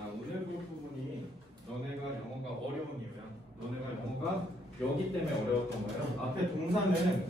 자, 오늘 볼 부분이 너네가 영어가 어려운 이유야. 너네가 영어가 여기 때문에 어려웠던 거예요. 앞에 동사는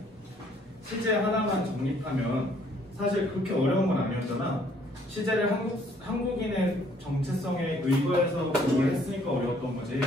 시제 하나만 정립하면 사실 그렇게 어려운 건 아니었잖아. 시제를 한국, 한국인의 정체성에 의거해서 공부를 했으니까 어려웠던 거지.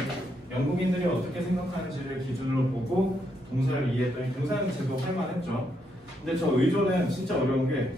영국인들이 어떻게 생각하는지를 기준으로 보고 동사를 이해했더니 동사는 제법 할만했죠. 근데 저 의존은 진짜 어려운 게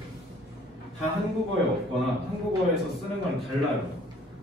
다 한국어에 없거나 한국어에서 쓰는 건 달라요.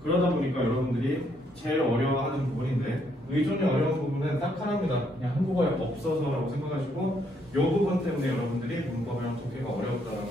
그러다 보니까 여러분들이 제일 어려워하는 부분인데 의존이 어려운 부분은 딱 하나입니다. 그냥 한국어에 없어서라고 생각하시고 이 부분 때문에 여러분들이 문법이랑 독해가 어렵다는 거.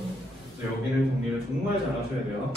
그래서 여기는 정리를 정말 잘 하셔야 돼요.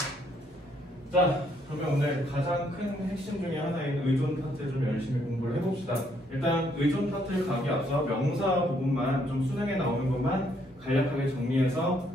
자, 그러면 오늘 가장 큰 핵심 중에 하나인 의존 파트 좀 열심히 공부를 해봅시다. 일단 의존 파트를 가기 앞서 명사 부분만 좀 수능에 나오는 것만 간략하게 정리해서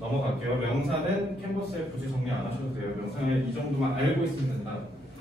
넘어갈게요. 명사는 캔버스에 굳이 정리 안 하셔도 돼요. 명사는 이 정도만 알고 있으면 된다.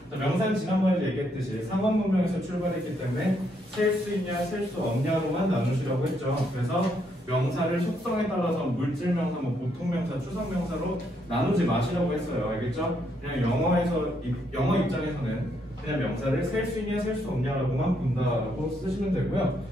자, 명사는 지난번에 얘기했듯이 상원 문명에서 출발했기 때문에 셀 수 있냐, 셀 수 없냐로만 나누시라고 했죠. 그래서 명사를 속성에 따라서 물질 명사, 뭐 보통 명사, 추상 명사로 나누지 마시라고 했어요. 알겠죠? 그냥 영어에서 이- 영어 입장에서는 그냥 명사를 셀 수 있냐, 셀 수 없냐라고만 본다라고 쓰시면 되고요.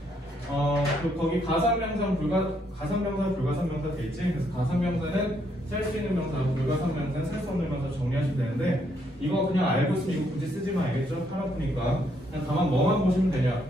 어, 그 거기 가상명사, 불가 가상명사, 불가상명사 돼 있지. 그래서 가상명사는 셀 수 있는 명사, 불가상명사는 셀 수 없는 명사 정리하시면 되는데 이거 그냥 알고 있으면 이거 굳이 쓰지? 팔 아프니까 그냥 다만 뭐만 보시면 되냐?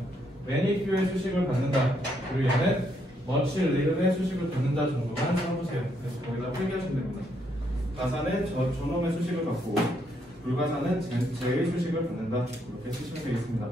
many few의 수식을 받는다. 그리고 얘는 much little의 수식을 받는다 정도만 써보세요. 그래서 거기다 필기하시면 됩니다. 가사는 저, 저놈의 수식을 받고 불가사는 제, 제의 수식을 받는다. 그렇게 쓰시면 되겠습니다.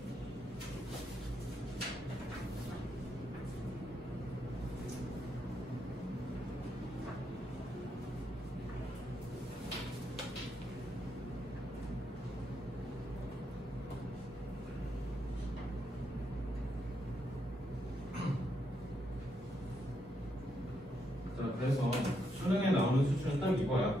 자, 그래서 수능에 나오는 수준은 딱 이거야.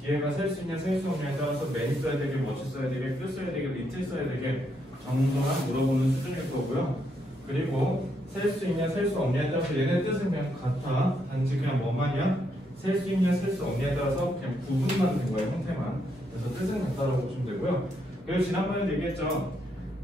뒤에가 셀 수 있냐, 셀 수 없냐에 따라서 매니 써야 되게, 멋지 써야 되게, 끝 써야 되게, 리틀 써야 되게 정도만 물어보는 수준일 거고요. 그리고 셀 수 있냐, 셀 수 없냐에 따라서 얘네 뜻은 그냥 같아. 단지 그냥 뭐만이야? 셀 수 있냐, 셀 수 없냐에 따라서 그냥 부분만 된 거예요, 형태만. 그래서 뜻은 같다라고 보시면 되고요. 그리고 지난번에 얘기했죠.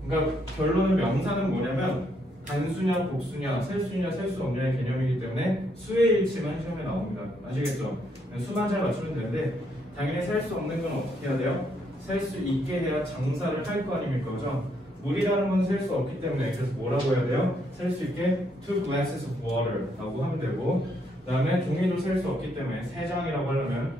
그러니까 결론은 명사는 뭐냐면 단수냐 복수냐 셀 수 있냐 셀 수 없냐의 개념이기 때문에 수의 일치만 시험에 나옵니다. 아시겠죠? 수만 잘 맞추면 되는데 당연히 셀 수 없는 건 어떻게 해야 돼요? 셀 수 있게 해야 장사를 할 거 아닙니까? 그죠? 물이라는 건 셀 수 없기 때문에 그래서 뭐라고 해야 돼요? 셀 수 있게 two glasses of water 라고 하면 되고 그 다음에 종이도 셀 수 없기 때문에 세 장이라고 하려면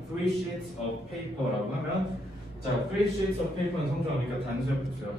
three sheets of paper 라고 하면 자 three sheets of paper는 성조하니까 단수야 복수야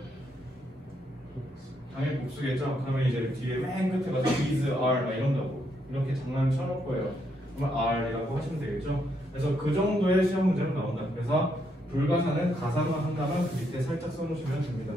당연히 복수겠죠? 그러면 이제 뒤에 맨 끝에 가서 is, are 막 이런다고 이렇게 장난 쳐놓을 거예요. 그러면 are이라고 하시면 되겠죠? 그래서 그 정도의 시험 문제로 나온다. 그래서 불가사는 가사만 한다면 그 밑에 살짝 써놓으시면 됩니다.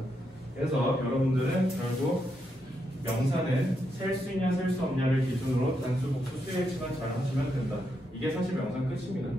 그래서 여러분들은 결국 명사는 셀 수 있냐 셀 수 없냐를 기준으로 단수, 복수, 수일치만 잘 하시면 된다. 이게 사실 명사 끝입니다.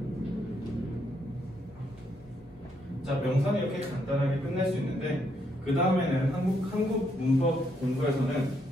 자, 명사는 이렇게 간단하게 끝낼 수 있는데 그 다음에는 한국 한국 문법 공부에서는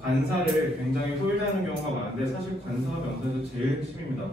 관사를 굉장히 소홀히하는 경우가 많은데 사실 관사와 명사에서 제일 핵심입니다.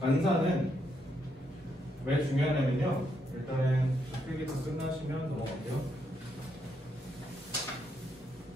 관사는 왜 중요하냐면요. 일단은 필기도 끝나시면 넘어갈게요.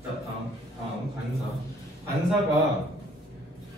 자 다음 다음 관사. 관사가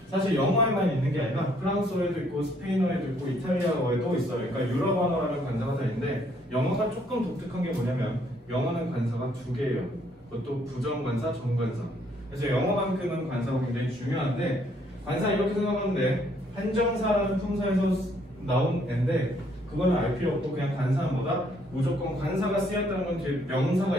사실 영어에만 있는 게 아니라 프랑스어에도 있고 스페인어에도 있고 이탈리아어에도 있어요. 그러니까 유럽 언어라는 관사가 다 있는데 영어가 조금 독특한 게 뭐냐면 영어는 관사가 두 개예요. 그것도 부정관사, 정관사. 그래서 영어만큼은 관사가 굉장히 중요한데 관사 이렇게 생각하면 돼. 한정사라는 품사에서 나온 애인데 그거는 알 필요 없고 그냥 관사는 뭐다? 무조건 관사가 쓰였다는 건 명사가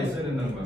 있어야 된다는 거야.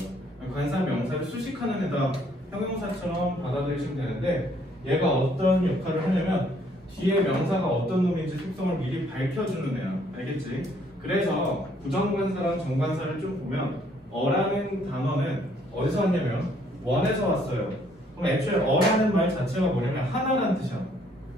관사 명사를 수식하는 애다 형용사처럼 받아들이시면 되는데 얘가 어떤 역할을 하냐면 뒤에 명사가 어떤 놈인지 특성을 미리 밝혀주는 애야. 알겠지? 그래서 부정관사랑 정관사를 좀 보면 어라는 단어는 어디서 왔냐면 원에서 왔어요. 그럼 애초에 어라는 말 자체가 뭐냐면 하나라는 뜻이야.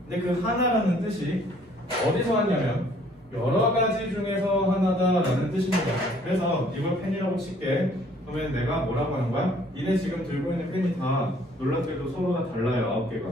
근데 그 하나라는 뜻이 어디서 왔냐면 여러 가지 중에서 하나다라는 뜻입니다. 그래서 이걸 펜이라고 칠게. 그러면 내가 뭐라고 하는 거야? 니네 지금 들고 있는 펜이 다 놀랍게도 서로 다 달라요. 아홉 개가.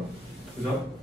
그죠?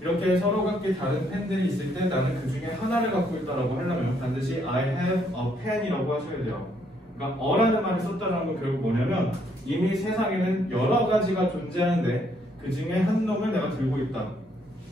이렇게 서로 각기 다른 펜들이 있을 때 나는 그 중에 하나를 갖고 있다라고 하려면 반드시 I have a pen이라고 하셔야 돼요. 그러니까 어라는 말을 썼다는 건 결국 뭐냐면 이미 세상에는 여러 가지가 존재하는데 그 중에 한 놈을 내가 들고 있다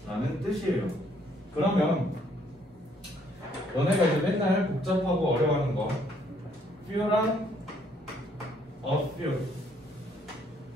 라는 뜻이에요. 그러면 너네가 이제 맨날 복잡하고 어려워하는 거 few랑 a few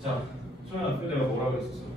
자, 소연아, 그 내가 뭐라고 했었어?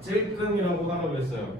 찔끔이라고 하라고 했어요.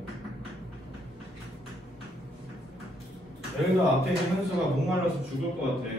여기서 앞에 있는 현수가 목말라서 죽을 것 같아.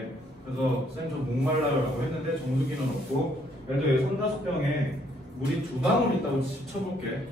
그래서 쌤좀 목말라라고 했는데 정수기는 없고 그래도 여기 손다수병에 물이 두 방울 있다고 지쳐볼게.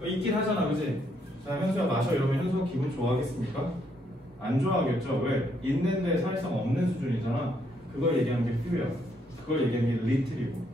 어, 있긴 하잖아, 그지? 자, 현수야 마셔 이러면 현수가 기분 좋아하겠습니까? 안 좋아하겠죠. 왜? 있는데 사실상 없는 수준이잖아. 그걸 얘기하는 게 퓨야. 그걸 얘기하는 게 리틀이고.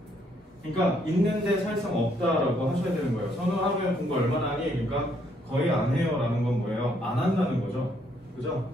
그러니까 있는데 사실상 없다라고 하셔야 되는 거예요. 선우 하루에 공부 얼마나 하니? 그러니까 거의 안 해요라는 건 뭐예요? 안 한다는 거죠. 그죠?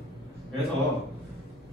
그래서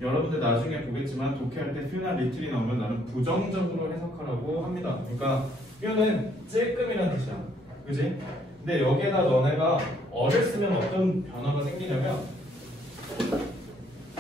여러분들 나중에 보겠지만 독해할 때 퓨나 리틀이 나오면 나는 부정적으로 해석하라고 합니다. 그러니까 퓨는 찔끔이라는 뜻이야. 그지? 근데 여기에다 너네가 어를 쓰면 어떤 변화가 생기냐면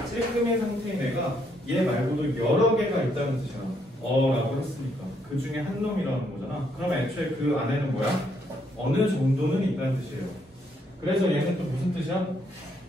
찔끔의 상태인 애가 얘 말고도 여러 개가 있다는 뜻이야. 어라고 했으니까. 그 중에 한 놈이라는 거잖아. 그럼 애초에 그 안에는 뭐야? 어느 정도는 있다는 뜻이에요. 그래서 얘는 또 무슨 뜻이야?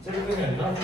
찔끔이 아니라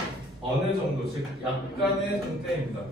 어느 정도, 즉 약간의 상태입니다.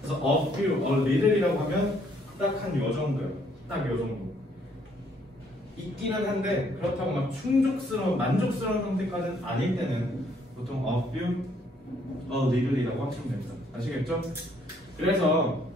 그래서 a few, a little이라고 하면 딱 한 요 정도요. 딱 요 정도. 있기는 한데 그렇다고 막 충족스러운, 만족스러운 상태까지는 아닐 때는 보통 a few, a little이라고 하시면 됩니다. 아시겠죠? 그래서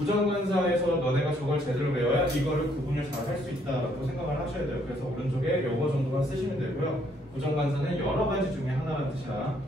부정관사에서 너네가 저걸 제대로 외워야 이거를 구분을 잘 할 수 있다라고 생각을 하셔야 돼요. 그래서 오른쪽에 요거 정도만 쓰시면 되고요. 부정관사는 여러 가지 중에 하나라는 뜻이야.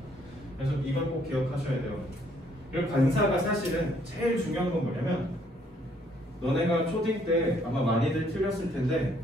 그래서 이걸 꼭 기억하셔야 돼요. 그리고 관사가 사실은 제일 중요한 건 뭐냐면 너네가 초딩 때 아마 많이들 틀렸을 텐데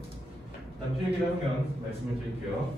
일단 필기를 하면 말씀을 드릴게요.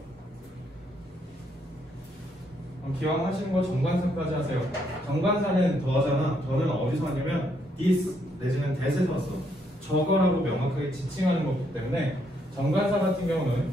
기왕 하시는 거 정관사까지 하세요. 정관사는 더하잖아. 더는 어디서 하냐면 this 내지는 왔어. 저거라고 명확하게 지칭하는 거기 때문에 정관사 같은 경우는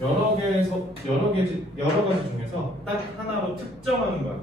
여러 개에서 여러 개 여러 가지 중에서 딱 하나로 특정하는 거야.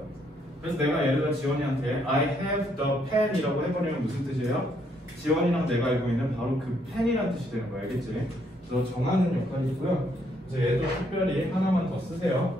그래서 내가 예를 들어 지원이한테 I have the pen이라고 해버리면 무슨 뜻이에요? 지원이랑 내가 알고 있는 바로 그 펜이라는 뜻이 되는 거야, 알겠지? 그래서 정하는 역할이 있고요. 그래서 얘도 특별히 하나만 더 쓰세요.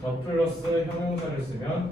더 플러스 형용사를 쓰면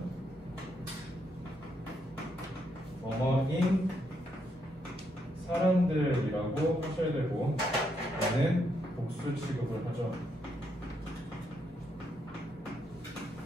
뭐뭐인 사람들이라고 하셔야 되고 얘는 복수 취급을 하죠.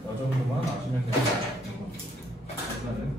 이 정도만 아시면 됩니다. 관사는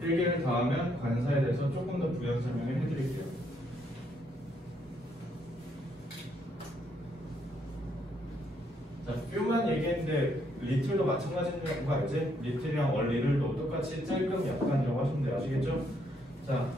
일개를 더하면 관사에 대해서 조금 더 부연 설명을 해드릴게요. 자, 뷰만 얘기했는데 리틀도 마찬가지인 거 알지? 리틀이랑 원리를 너 똑같이 찔끔 약간이라고 하시면 돼요. 아시겠죠? 자,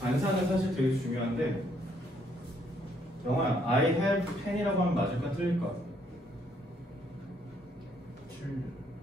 관사는 사실 되게 중요한데 영어 I have pen이라고 하면 맞을까 틀릴까?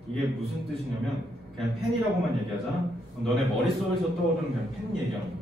이게 무슨 뜻이냐면 그냥 펜이라고만 얘기하잖아. 너네 머릿속에서 떠오르는 그냥 펜 얘기하는 거야.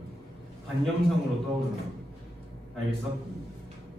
관념상으로 떠오르는 거야. 알겠어?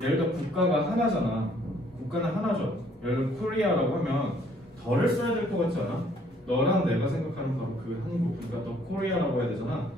예를 들어 국가가 하나잖아. 국가는 하나죠. 예를 들어 Korea라고 하면 the를 써야 될 것 같지 않아? 너랑 내가 생각하는 바로 그 한국, 그러니까 the Korea라고 해야 되잖아.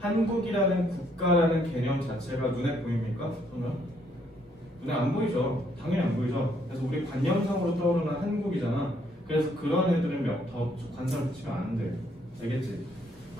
한국이라는 국가라는 개념 자체가 눈에 보입니까? 그러면 눈에 안 보이죠. 당연히 안 보이죠. 그래서 우리 관념상으로 떠오르는 한국이잖아. 그래서 그런 애들은 몇, 더 관사를 붙이면 안 돼. 알겠지?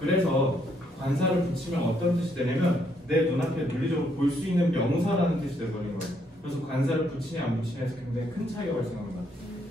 그래서 관사를 붙이면 어떤 뜻이 되냐면 내 눈앞에 물리적으로 볼 수 있는 명사라는 뜻이 되버린 거예요. 그래서 관사를 붙이냐 안 붙이냐에서 굉장히 큰 차이가 발생합니다.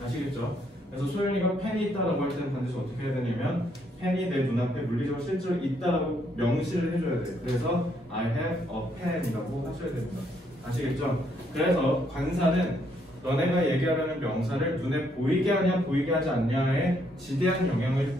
아시겠죠? 그래서 소연이가 펜이 있다라고 할 때는 반드시 어떻게 해야 되냐면 펜이 내 눈앞에 물리적으로 실제로 있다라고 명시를 해줘야 돼요. 그래서 I have a pen이라고 하셔야 됩니다. 아시겠죠? 그래서 관사는 너네가 얘기하려는 명사를 눈에 보이게 하냐 보이게 하지 않냐에 지대한 영향을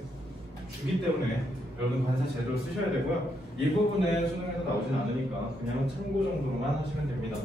주기 때문에 여러분 관사 제대로 쓰셔야 되고요. 이 부분은 수능에서 나오진 않으니까 그냥 참고 정도로만 하시면 됩니다.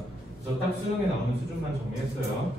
그래서 딱 수능에 나오는 수준만 정리했어요.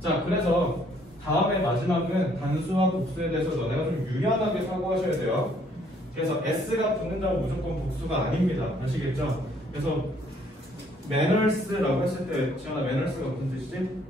자, 그래서 다음에 마지막은 단수와 복수에 대해서 너네가 좀 유연하게 사고하셔야 돼요. 그래서 s가 붙는다고 무조건 복수가 아닙니다. 아시겠죠? 그래서 매너스라고 했을 때 지원아 매너스가 무슨 뜻이지?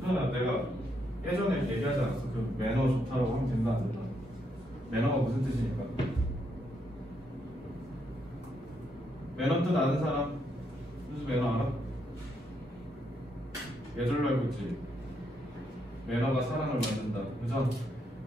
지원아 내가 예전에 얘기하지 않았어? 그 매너 좋다라고 하면 된다 안 된다? 매너가 무슨 뜻이니까? 매너 뜻 아는 사람? 무슨 매너 알아? 예절로 알고 있지? 매너가 사랑을 만든다. 그죠?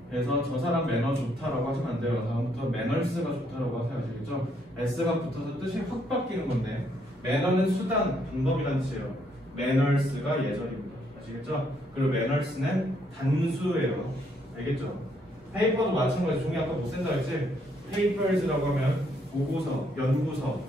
그래서 저 사람 매너 좋다라고 하시면 안 돼요. 다음부터 매너스가 좋다라고 하세요. 아시겠죠? S가 붙어서 뜻이 확 바뀌는 건데 매너는 수단, 방법이라는 뜻이에요. 매너스가 예절입니다. 아시겠죠? 그리고 매너스는 단수예요. 알겠죠? 페이퍼도 마찬가지 종이 아까 못 쓴다 했지? 페이퍼즈라고 하면 보고서, 연구서,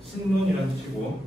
신문이라는 뜻이고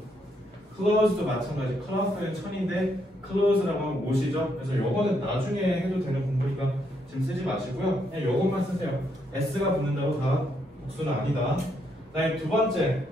close도 마찬가지. 클라스는 천인데 close라고 하면 옷이죠. 그래서 요거는 나중에 해도 되는 공부니까 지금 쓰지 마시고요. 그냥 요것만 쓰세요. S가 붙는다고 다 복수는 아니다. 그다음에 두 번째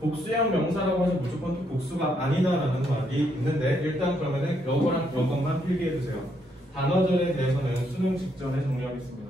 복수형 명사라고 해서 무조건 또 복수가 아니다라는 말이 있는데 일단 그러면은 요거랑 요것만 필기해 두세요. 단어들에 대해서는 수능 직전에 정리하겠습니다.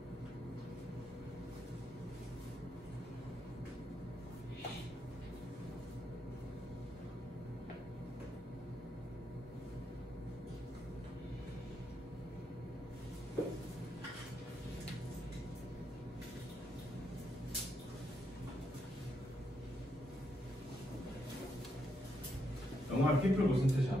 영화 people 무슨 뜻이야?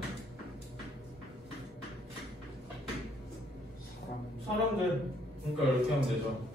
사람들 그러니까 이렇게 하면 되죠.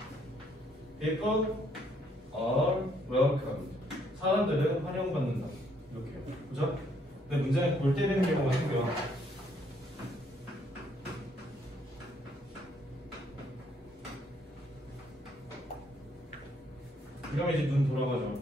People are welcome. 사람들은 환영받는다. 이렇게요. 그죠? 근데 문제는 골 때리는 경우가 생겨요. 이러면 이제 눈 돌아가죠.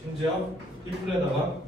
심지어 people에다가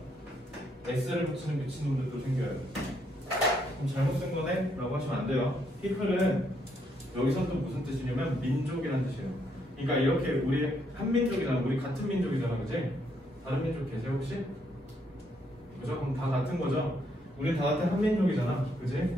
S를 붙이는 미친놈들도 생겨요. 그럼 잘못 쓴 거네? 라고 하시면 안 돼요. people은 여기서 또 무슨 뜻이냐면 민족이라는 뜻이에요. 그러니까 이렇게 우리 한민족이잖아. 우리 같은 민족이잖아. 그지? 다른 민족 계세요 혹시? 그죠? 그럼 다 같은 거죠? 우린 다 같은 한민족이잖아. 그지?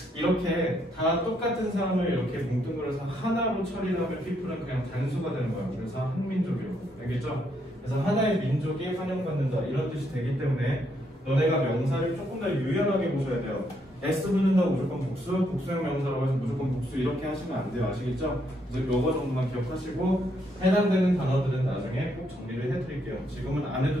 이렇게 다 똑같은 사람을 이렇게 뭉뚱그려서 하나로 처리를 하면 people은 그냥 단수가 되는 거예요. 그래서 한민족이라고. 알겠죠? 그래서 하나의 민족이 환영받는다. 이런 뜻이 되기 때문에 너네가 명사를 조금 더 유연하게 보셔야 돼요. S 붙는다고 무조건 복수, 복수형 명사라고 해서 무조건 복수 이렇게 하시면 안 돼요. 아시겠죠? 그래서 요거 정도만 기억하시고 해당되는 단어들은 나중에 꼭 정리를 해드릴게요. 지금은 안 해도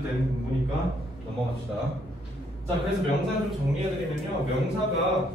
되는 부분이니까 넘어갑시다. 자, 그래서 명사 좀 정리해드리면요. 명사가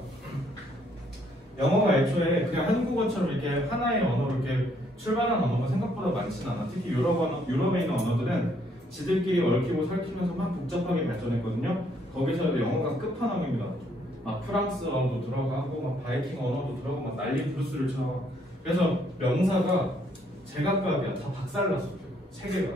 영어가 애초에 그냥 한국어처럼 이렇게 하나의 언어로 이렇게 출발한 언어가 생각보다 많지는 않아. 특히 유럽 언어, 유럽에 있는 언어들은 지들끼리 얽히고 설키면서 막 복잡하게 발전했거든요. 거기서 영어가 끝판왕입니다. 막 프랑스어도 들어가고 막 바이킹 언어도 들어가고 막 난리 브루스를 쳐. 그래서 명사가 제각각이야. 다 박살났어. 체계가.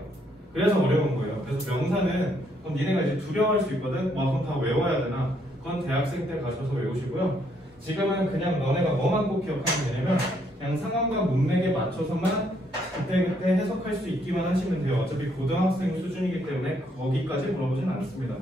그래서 어려운 거예요. 그래서 명사는 그럼 니네가 이제 두려워할 수 있거든. 와 그럼 다 외워야 되나? 그건 대학생 때 가셔서 외우시고요. 지금은 그냥 너네가 뭐만 꼭 기억하면 되냐면 그냥 상황과 문맥에 맞춰서만 그때그때 해석할 수 있기만 하시면 돼요. 어차피 고등학생 수준이기 때문에 거기까지 물어보진 않습니다.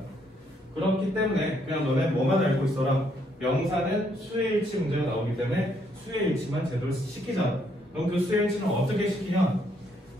그렇기 때문에 그냥 너네 뭐만 알고 있어라. 명사는 수의 일치 문제가 나오기 때문에 수의 일치만 제대로 시키자. 그럼 그 수의 일치는 어떻게 시키냐?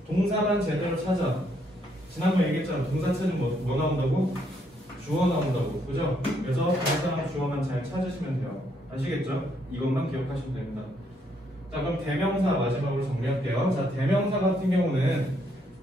동사만 제대로 찾아. 지난번에 얘기했잖아. 동사 찾으면 뭐, 뭐 나온다고? 주어 나온다고. 그죠? 그래서 동사랑 주어만 잘 찾으시면 돼요. 아시겠죠? 이것만 기억하시면 됩니다. 자 그럼 대명사 마지막으로 정리할게요. 자 대명사 같은 경우는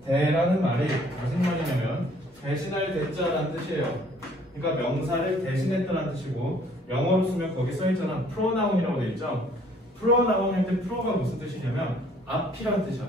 대라는 말이 무슨 말이냐면 대신할 대자라는 뜻이에요. 그러니까 명사를 대신했다는 뜻이고 영어로 쓰면 거기 써있잖아 프로나운이라고 돼 있죠. 프로나운 할때 프로가 무슨 뜻이냐면 앞이라는 뜻이야.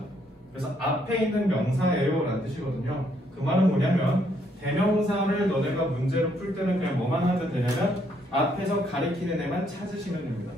그래서 앞에 있는 명사예요 라는 뜻이거든요. 그 말은 뭐냐면 대명사를 너네가 문제로 풀 때는 그냥 뭐만 하면 되냐면 앞에서 가리키는 애만 찾으시면 됩니다.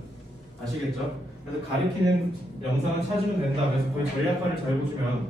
아시겠죠? 그래서 가리키는 영상을 찾으면 된다. 그래서 거의 전략화를 잘 보시면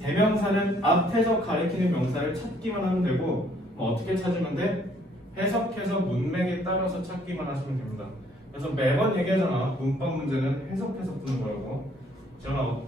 대명사는 앞에서 가리키는 명사를 찾기만 하면 되고 뭐 어떻게 찾으면 돼? 해석해서 문맥에 따라서 찾기만 하시면 됩니다. 그래서 매번 얘기하잖아. 문법 문제는 해석해서 푸는 거라고. 전화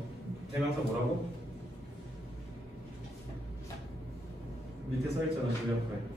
대명사 뭐라고? 밑에 써있잖아. 전략화에.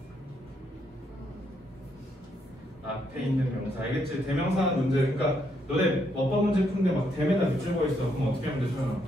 앞에 있는 명사 알겠지? 대명사 문제 그러니까 너네 어법 문제 푼데 막 대매다 밑줄 거 있어 그럼 어떻게 하면 돼 소연아?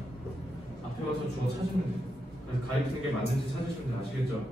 앞에 가서 주어 찾으면 돼 그래서 가리키는 게 맞는지 찾으시면 돼 아시겠죠?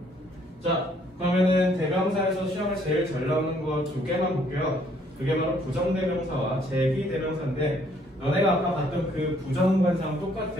자 그러면은 대명사에서 시험에 제일 잘 나오는 거 두 개만 볼게요. 그게 바로 부정대명사와 제기대명사인데 너네가 아까 봤던 그 부정관사랑 똑같아.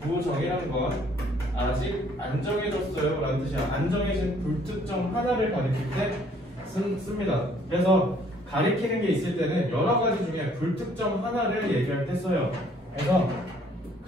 부정이라는 건 아직 안 정해졌어요. 라는 뜻이야. 안 정해진 불특정 하나를 가리킬 때 쓴, 씁니다. 그래서 가리키는 게 있을 때는 여러 가지 중에 불특정 하나를 얘기할 때 써요. 그래서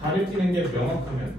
가리키는 게 명확하면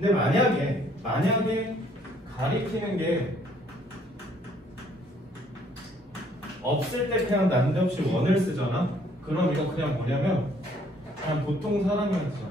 근데 만약에 만약에 가리키는 게 없을 때 그냥 난데없이 원을 쓰잖아. 그럼 이거 그냥 뭐냐면 그냥 보통 뜻이야.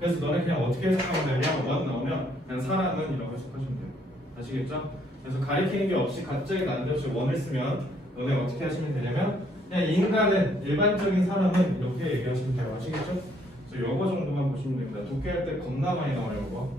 그래서 너네 그냥 어떻게 되냐? 원 나오면 그냥 사람은 이라고 해석하시면 돼요. 아시겠죠? 그래서 가리키는 게 없이 갑자기 난데없이 원을 쓰면 너네 어떻게 하시면 되냐면 그냥 인간은 일반적인 사람은 이렇게 얘기하시면 돼요. 아시겠죠? 그래서 요거 정도만 보시면 됩니다. 독해할 때 겁나 많이 나와요, 요거.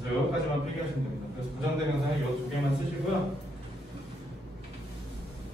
그래서 여기까지만 필기하시면 됩니다. 그래서 부정대명사는 이 두 개만 쓰시고요.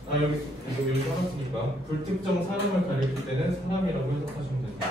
아 여기 여기 여기 써놨으니까 불특정 사람을 가리킬 때는 사람이라고 해석하시면 됩니다.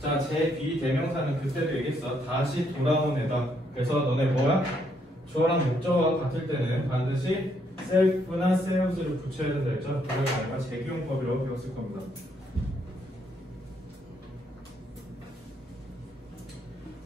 자, 제 비대명사는 그때도 얘기했어. 다시 돌아온 애다. 그래서 너네 뭐야? 주어랑 목적어가 같을 때는 반드시 self나 selves를 붙여야 된다 했죠? 그걸 저희가 재기용법이라고 배웠을 겁니다.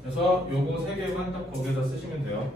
그래서 요거 세 개만 딱 거기에다 쓰시면 돼요.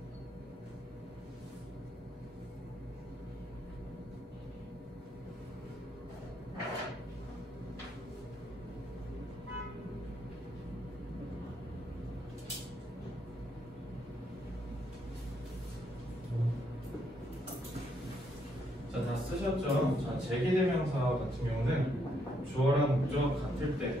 자, 다 쓰셨죠? 자, 제기대명사 같은 경우는 주어랑 목적어 같을 때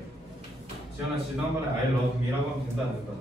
지현아 지난번에 I love me라고 하면 된다 안 된다?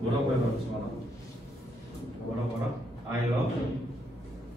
뭐라고 해봐 지현아 뭐라고 하라? I love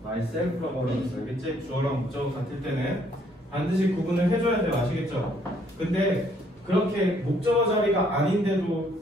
myself라고 하면서 알겠지? 주어랑 목적어 같을 때는 반드시 구분을 해줘야 돼요 아시겠죠? 근데 그렇게 목적어 자리가 아닌데도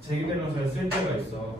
제기대명사를 쓸 때가 있어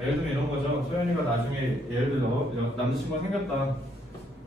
예를 들면 이런 거죠 소연이가 나중에 예를 들어 남자친구가 생겼다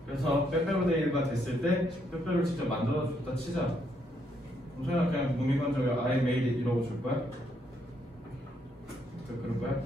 그래서 빼빼로데이가 됐을 때 빼빼로를 직접 만들어 줬다 치자 그럼 소연아 그냥 무미건적으로 I made it 이러고 줄 거야? 그- 그럴 거야?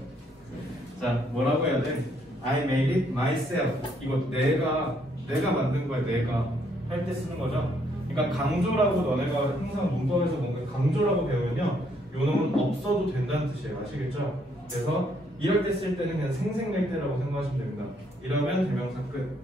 자 뭐라고 해야 돼? I made it myself 이거 내가 내가 만든 거야 내가 할 때 쓰는 거죠 그러니까 강조라고 너네가 항상 문법에서 뭔가 강조라고 배우면요 요 놈은 없어도 된다는 뜻이에요 아시겠죠? 그래서 이럴 때 쓸 때는 그냥 생생낼 때라고 생각하시면 됩니다 이러면 대명사 끝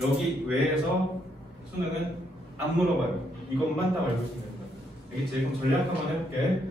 여기 외에서 수능은 안 물어봐요. 이것만 딱 알고 있으면 됩니다. 여기 지금 전략 한번 해볼게.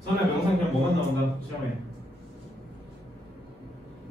선의 명상 그냥 뭐만 나온다 시험에?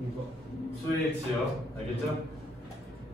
이거 수의 지역 알겠죠?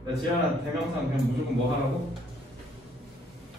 야, 지현아 대명사 그냥 무조건 뭐 하라고?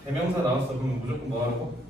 대명사 나왔어. 그러면 무조건 뭐 하라고?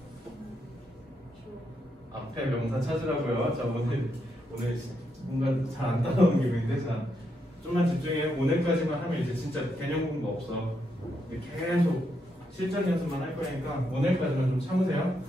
앞에 명사 찾으라고요. 자 오늘 오늘 뭔가 잘 안 따라오는 기분인데 자 좀만 집중해 오늘까지만 하면 이제 진짜 개념 공부 없어 계속 실전 연습만 할 거니까 오늘까지만 좀 참으세요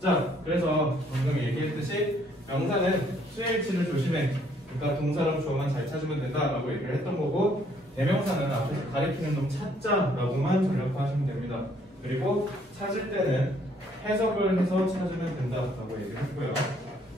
자 그래서 방금 얘기했듯이 명사는 수일치를 조심해 그러니까 동사랑 주어만 잘 찾으면 된다 라고 얘기를 했던 거고 대명사는 앞에서 가리키는 놈 찾자 라고만 전략화하시면 됩니다. 그리고 찾을 때는 해석을 해서 찾으면 된다 라고 얘기를 했고요.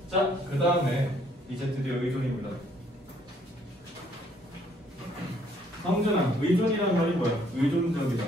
자, 그 다음에 이제 드디어 의존입니다. 성준아, 의존이란 말이 뭐야? 의존적이다.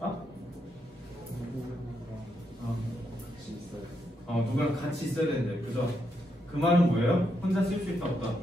아? 어. 어, 누구랑 같이 있어야 되는데, 그죠? 그 말은 뭐예요? 혼자 쓸 수 있다 없다?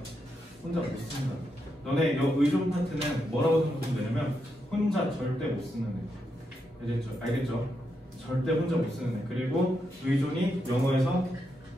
혼자 못 씁니다. 너네 여 의존 파트는 뭐라고 생각하면 되냐면 혼자 절대 못 쓰는 애. 알겠죠? 알겠죠? 절대 혼자 못 쓰는 애. 그리고 의존이 영어에서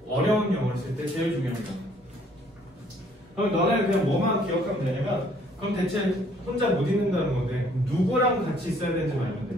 어려운 영어를 쓸 때 제일 중요합니다. 그럼 너네 그냥 뭐만 기억하면 되냐면 그럼 대체 혼자 못 읽는다는 건데 누구랑 같이 있어야 되는지 알면 돼.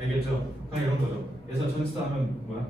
알겠죠? 그냥 이런 거죠. 그래서 전치사 하면 뭐야?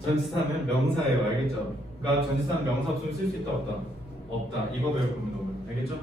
전치사 하면 명사예요. 알겠죠? 그러니까 전치사는 명사 없으면 쓸 수 있다 없다? 없다. 이거 겁니다. 오늘. 알겠죠?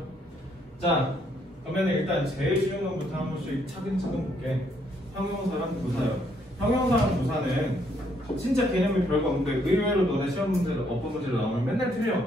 자, 그러면 일단 제일 쉬운 것부터 한 번씩 차근차근 볼게. 형용사랑 부사요. 형용사랑 부사는 진짜 개념이 별거 없는데 의외로 너네 시험 문제를 어법 문제를 나오면 맨날 틀려.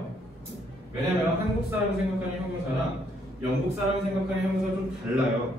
왜냐면 한국 사람이 생각하는 형용사랑 영국 사람이 생각하는 형용사가 좀 달라요.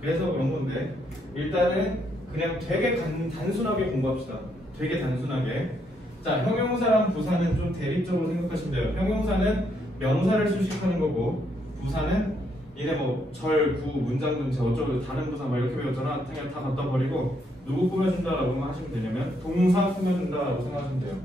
그래서 그런 건데 일단은 그냥 되게 간- 단순하게 공부합시다. 되게 단순하게. 자, 형용사랑 부사는 좀 대립적으로 생각하시면 돼요. 형용사는 명사를 수식하는 거고 부사는 이게 뭐 절, 구, 문장 전체 어쩌고 다른 부사 막 이렇게 배웠잖아. 그냥 다 갖다 버리고 누구 꾸며준다라고만 하시면 되냐면 동사 꾸며준다라고 생각하시면 돼요.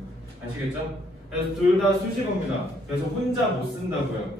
아시겠죠? 그래서 둘 다 수식어입니다. 그래서 혼자 못 쓴다고요.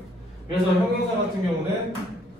그래서 형용사 같은 경우는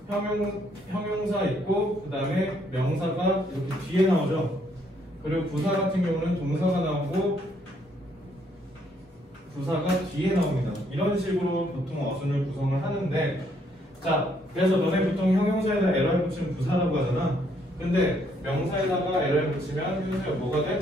형용, 형용사 있고 그 다음에 명사가 이렇게 뒤에 나오죠. 그리고 부사 같은 경우는 동사가 나오고 부사가 뒤에 나옵니다. 이런 식으로 보통 어순을 구성을 하는데 자 그래서 너네 보통 형용사에다 LR 붙이면 부사라고 하잖아. 근데 명사에다가 LR 붙이면 현재 뭐가 돼?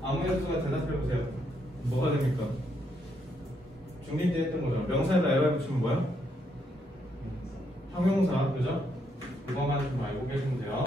아무 약수가 대답해 보세요. 뭐가 됩니까? 중립 때 했던 거죠. 명사에다 LR 붙이면 뭐야? 형용사 그죠? 그것만 좀 알고 계시면 돼요.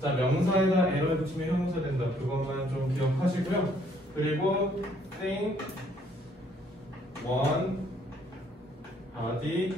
자 명사에다 LR 붙이면 형용사 된다. 그것만 좀 기억하시고요. 그리고 thing, one, body,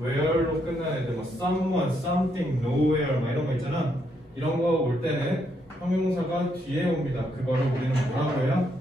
where로 끝나는 애들 뭐 someone, something, nowhere 막 이런 거 있잖아. 이런 거 올 때는 형용사가 뒤에 옵니다. 그거를 우리는 뭐라고 해요?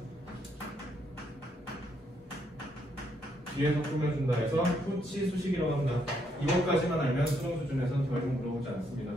뒤에서 꾸며준다 해서 후치 수식이라고 합니다. 이것까지만 알면 수능 수준에서는 더 이상 물어보지 않습니다.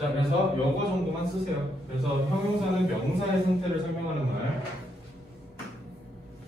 자, 그래서 요거 정도만 쓰세요. 그래서 형용사는 명사의 상태를 설명하는 말,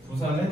부사는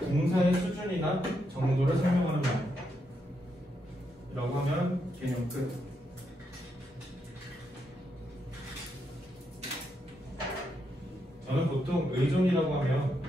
동사의 수준이나 정도를 설명하는 말. 이라고 하면 개념 끝. 저는 보통 의존이라고 하면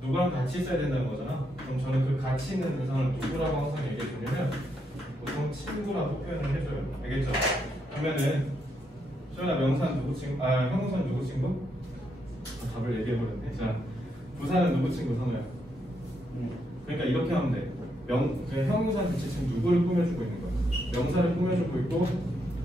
누구랑 같이 있어야 된다는 거잖아. 그럼 저는 그 같이 있는 대상을 누구라고 항상 얘기해 주냐면 보통 친구라고 표현을 해줘요. 알겠죠? 그러면은 소연아 명사는 누구 친구? 아 형용사는 누구 친구? 아, 답을 얘기해 버렸네. 자 부사는 누구 친구 선우야? 그러니까 이렇게 하면 돼. 명, 그 형용사 대체 지금 누구를 꾸며주고 있는 거야? 명사를 꾸며주고 있고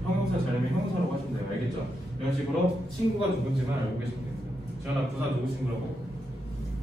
형용사 자리면 형용사라고 하시면 돼요. 알겠죠? 이런 식으로 친구가 누군지만 알고 계시면 됩니다. 지현아 부사 누구 친구라고?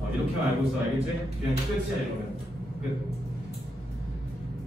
어, 이렇게만 알고 있어. 알겠지? 그냥 끝이야 이러면. 끝.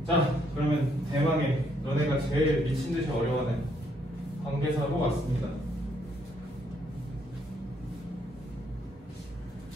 자, 그러면 대망의 너네가 제일 미친 듯이 어려워하는 관계사로 왔습니다.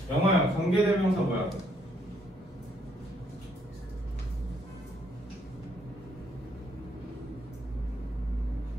영화야, 관계대명사 뭐야?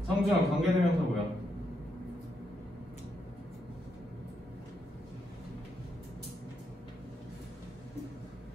성주야, 관계대명사 뭐야?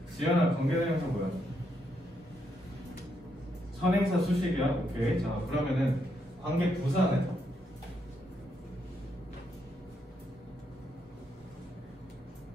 지연아, 관계대명사 뭐야? 선행사 수식이야. 오케이. 자, 그러면은 관계 부사는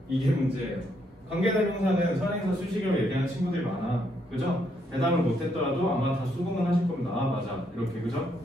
이게 문제예요. 관계대명사는 선행사 수식이라고 얘기하는 친구들이 많아. 그죠? 대답을 못했더라도 아마 다 수긍은 하실 겁니다. 아, 맞아. 이렇게. 그죠?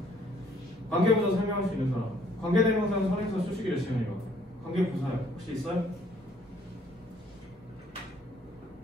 관계부사 설명할 수 있는 사람. 관계대명사는 선행사 수식이래, 지원이가. 관계부사 혹시 있어요?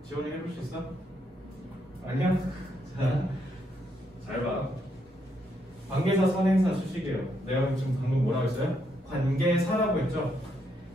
지원이 해볼 수 있어? 아니야? 자, 잘 봐. 관계사 선행사 수식이에요. 내가 지금 방금 뭐라고 했어요? 관계사라고 했죠?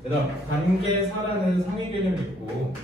얘들아, 관계사라는 상위 개념이 있고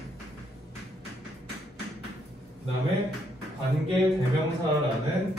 그 다음에 관계 대명사라는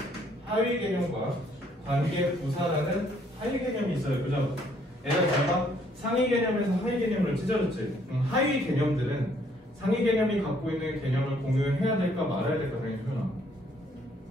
하위 개념과 관계 부사라는 하위 개념이 있어요. 그죠? 제가 상위 개념에서 하위 개념을 찢어졌지. 음, 하위 개념들은 상위 개념이 갖고 있는 개념을 공유해야 될까 말아야 될까 당연히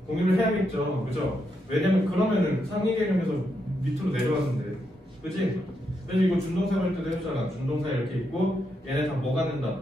공유를 해야겠죠. 그죠? 왜냐면 그러면은 상위 개념에서 밑으로 내려왔는데, 그지? 그래서 이거 준동사 할 때도 했잖아. 준동사 이렇게 있고 얘네 다뭐 갖는다.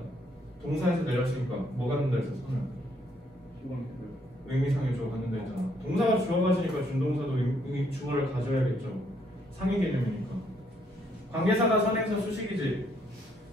동사에서 내려왔으니까 뭐 갖는다 했어. 선은 의미상의 주어 갖는다 했잖아. 동사가 주어 가지니까 준동사도 의- 의- 주어를 가져야겠죠. 상위 개념이니까. 관계사가 선행사 수식이지.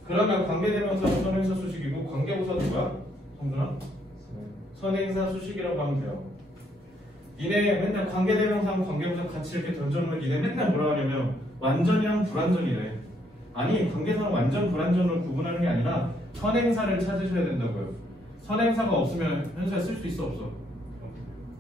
그러면 관계대명사 선행사 수식이고 관계부사도 뭐야? 성준아? 선행사 수식이라고 하면 돼요. 니네 맨날 관계대명사랑 관계부사 같이 이렇게 던져놓으면 니네 맨날 뭐라 하냐면 완전이랑 불완전이래. 아니 관계사는 완전 불완전으로 구분하는 게 아니라 선행사를 찾으셔야 된다고요. 선행사가 없으면 현수야 쓸 수 있어 없어?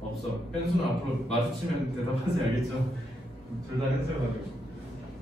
없어. 현수는 앞으로 마주치면 대답하세요 알겠죠? 둘 다 현수여가지고.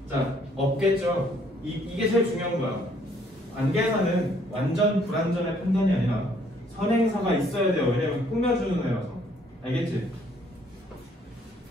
자 없겠죠. 이, 이게 제일 중요한 거야. 관계사는 완전 불완전의 판단이 아니라 선행사가 있어야 돼요. 왜냐면 꾸며주는 애라서. 알겠지?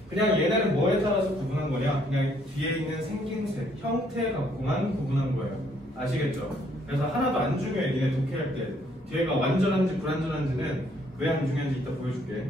그냥 얘네는 뭐에 따라서 구분한 거냐? 그냥 뒤에 있는 생김새, 형태 갖고만 구분한 거예요. 아시겠죠? 그래서 하나도 안 중요해. 니네 독해할 때. 뒤에가 완전한지 불완전한지는 왜 안 중요한지 이따 보여줄게.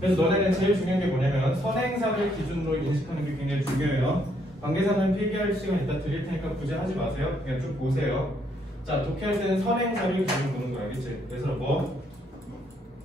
그래서 너네는 제일 중요한 게 뭐냐면 선행사를 기준으로 인식하는 게 굉장히 중요해요. 관계사는 필기할 시간 이따 드릴 테니까 굳이 하지 마세요. 그냥 쭉 보세요. 자, 독해할 때는 선행사를 기준으로 보는 거야. 알겠지? 그래서 뭐?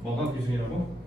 뭐가 기준이라고?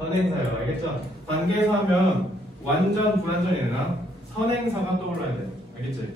선행사요. 알겠죠? 관계사면 완전 불완전이 되나? 선행사가 떠올라야 돼. 알겠지?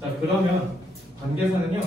자, 그러면 관계사는요.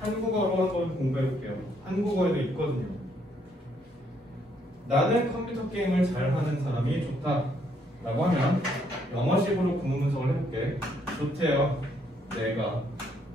한국어로 한번 공부해 볼게요. 한국어에도 있거든요. 나는 컴퓨터 게임을 잘하는 사람이 좋다. 라고 하면 영어식으로 구문 분석을 해볼게. 좋대요. 내가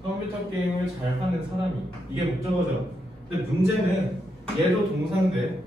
컴퓨터 게임을 잘하는 사람이 이게 목적어죠. 근데 문제는 얘도 동사인데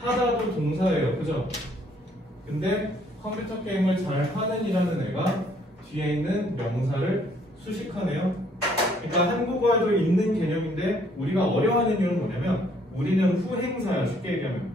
하다도 동사예요. 그죠? 근데 컴퓨터 게임을 잘 하는 이라는 애가 뒤에 있는 명사를 수식하네요. 그러니까 한국어에도 있는 개념인데 우리가 어려워하는 이유는 뭐냐면 우리는 후행사야 쉽게 얘기하면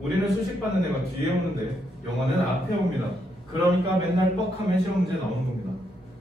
우리는 수식받는 애가 뒤에 오는데 영어는 앞에 옵니다. 그러니까 맨날 뻑하면 시험 문제 나오는 겁니다.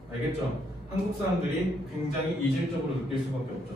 알겠죠? 한국 사람들이 굉장히 이질적으로 느낄 수밖에 없죠.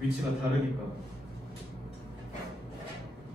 위치가 다르니까.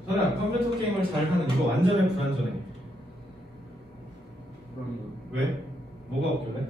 선아 컴퓨터 게임을 잘 하는 이거 완전히 불완전해. 왜? 뭐가 없길래?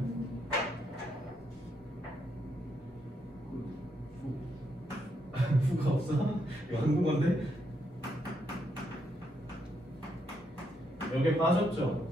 후가 없어? 이거 한국어인데? 여기에 빠졌죠?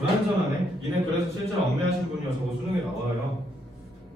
불완전하네? 니네 그래서 실제로 얽매하신 분이요 저거 수능에 나와요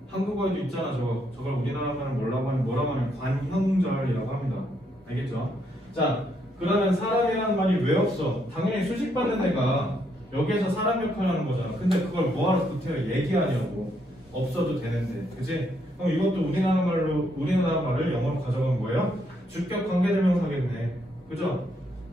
한국어에도 있잖아 저거 저걸 우리나라 말은 뭐라고 하면 뭐라고 하면 관형절이라고 합니다 알겠죠? 자 그러면 사람이라는 말이 왜 없어? 당연히 수식받는 애가 여기에서 사람 역할을 하는 거잖아 근데 그걸 뭐하러 구태여 얘기하냐고 없어도 되는데 그지? 그럼 이것도 우리나라 말로 우리나라 말을 영어로 가져간 거예요? 주격 관계대명사겠네 그죠?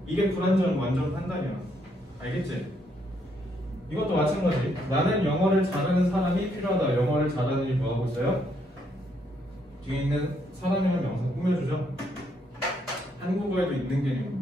이게 불완전 완전 판단이야 알겠지? 이것도 마찬가지. 나는 영어를 잘하는 사람이 필요하다. 영어를 잘하는 일뭐 하고 있어요? 뒤에 있는 사람이라는 명사 꾸며주죠. 한국어에도 있는 개념입니다.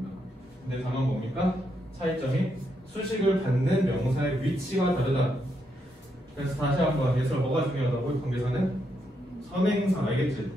근데 다만 뭡니까? 차이점이 수식을 받는 명사의 위치가 다르다. 그래서 다시 한번 예설 뭐가 중요하다고 관계사는 선행사 알겠지?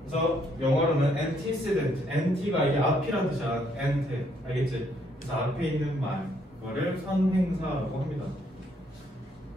그래서 영어로는 antecedent, ante가 이게 앞이란 뜻이야. ante 알겠지? 그래서 앞에 있는 말 거를 선행사라고 합니다.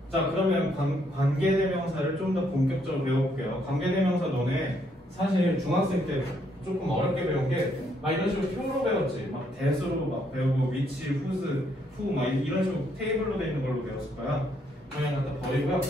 자 그러면 관, 관계대명사를 좀 더 본격적으로 배워볼게요. 관계대명사 너네 사실 중학생 때 조금 어렵게 배운 게 막 이런 식으로 표로 배웠지. 막 that으로 막 배우고 which, whose, who, 막 이런 식으로 테이블로 돼 있는 걸로 배웠을 거야. 그냥 갖다 버리고요.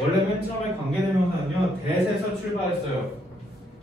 원래 맨 처음에 관계대명사는요 대세에서 출발했어요.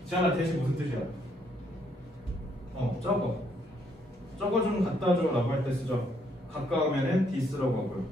지안아 that이 무슨 뜻이야? 어 저거 저거 좀 갖다 줘 라고 할 때 쓰죠. 가까우면은 this라고 하고요.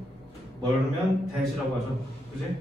멀면 that이라고 하죠. 그지?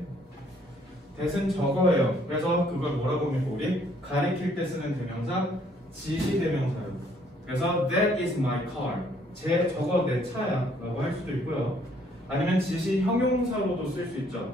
대는 적어예요. 그래서 그걸 뭐라고 합니까 우리? 가리킬 때 쓰는 대명사 지시 대명사예요. 그래서 that is my car. 제 저거 내 차야 라고 할 수도 있고요. 아니면 지시 형용사로도 쓸 수 있죠.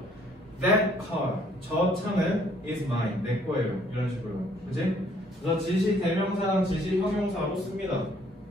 That car. 저 차는 is mine. 내 거예요. 이런 식으로. 그지? 그래서 지시 대명사랑 지시 형용사로 씁니다.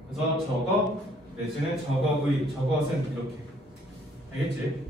그래서 저거 내지는 저것의 저것은 이렇게 알겠지?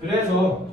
그래서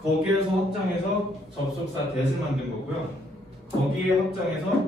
거기에서 확장해서 접속사 that을 만든 거고요. 거기에 확장해서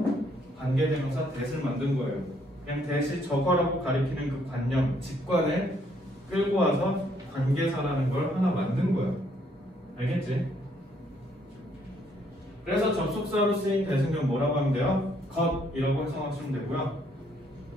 관계대명사 that을 만든 거예요. 그냥 대시 저거라고 가리키는 그 관념, 직관을 끌고 와서 관계사라는 걸 하나 만든 거야. 알겠지? 그래서 접속사로 쓰인 대승경 뭐라고 하면 돼요? 겉이라고 해석하시면 되고요.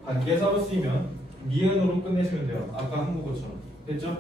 관계사로 쓰이면 미은으로 끝내시면 돼요. 아까 한국어처럼. 됐죠?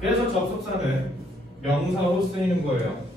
그래서 접속사는 명사로 쓰이는 거예요.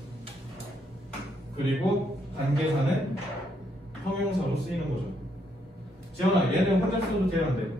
그리고 관계사는 형용사로 쓰이는 거죠. 지원아, 얘는 혼자 써도 돼요, 안 돼?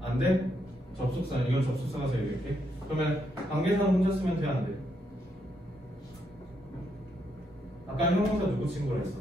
안 돼? 접속사, 이건 접속사가 돼요, 이렇게. 그러면 관계사는 혼자 쓰면 돼, 안 돼? 아까 형용사 누구 친구라 했어?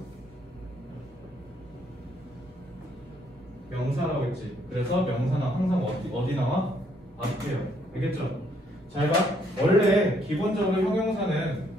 명사라고 했지. 그래서 명사는 항상 어디, 어디 나와? 앞에요. 알겠죠? 잘 봐. 원래 기본적으로 형용사는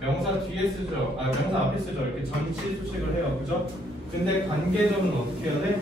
명사 뒤에 쓰죠. 아, 명사 앞에 쓰죠. 이렇게 전치 수식을 해요. 그죠? 근데 관계적은 어떻게 해야 돼?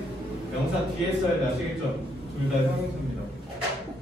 명사 뒤에 써야 돼. 아시겠죠? 둘 다 형용사입니다.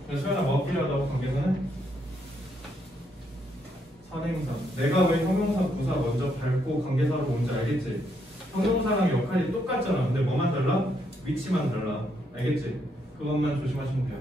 그래서 소연아 뭐 필요하다고 관계사는? 선행사. 내가 왜 형용사 부사 먼저 밟고 관계사로 온지 알겠지? 형용사랑 역할이 똑같잖아. 근데 뭐만 달라? 위치만 달라. 알겠지? 그것만 조심하시면 돼요.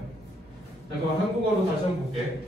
자, 그럼 한국어로 다시 한번 볼게.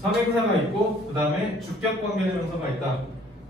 선행사가 있고 그 다음에 주격 관계대명사가 있다.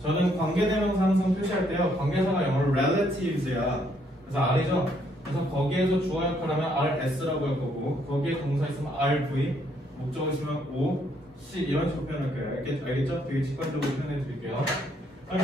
저는 관계대명사 항상 표시할 때요. 관계사가 영어로 relatives야. 그래서 R이죠. 그래서 거기에서 주어 역할하면 RS라고 할 거고 거기에 동사 있으면 RV, 목적 있으면 O, C 이런 식으로 표현할 거예요. 알겠, 알겠죠? 되게 직관적으로 표현해 드릴게요.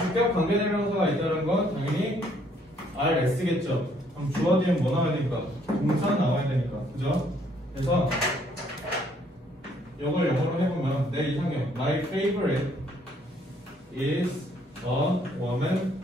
주격 관계대명사가 있다는 건 당연히 RS겠죠. 그럼 주어 뒤에 뭐 나와야 되니까? 동사 나와야 되니까. 그죠? 그래서 이걸 영어로 해보면 내 이상형. My favorite is a woman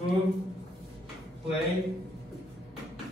who play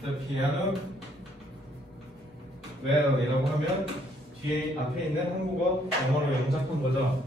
the piano well 이라고 하면 뒤에 앞에 있는 한국어 영어로 영작한 거죠.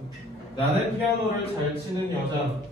나는 피아노를 잘 치는 여자가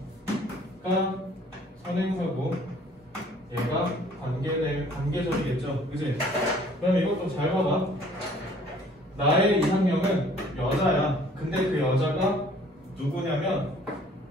선행사고 얘가 관계 관계적이겠죠. 그지? 그럼 이것도 잘 봐봐 나의 이상형은 여자야. 근데 그 여자가 누구냐면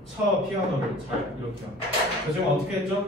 쳐 피아노를 잘 이렇게요. 그 지금 어떻게 했죠?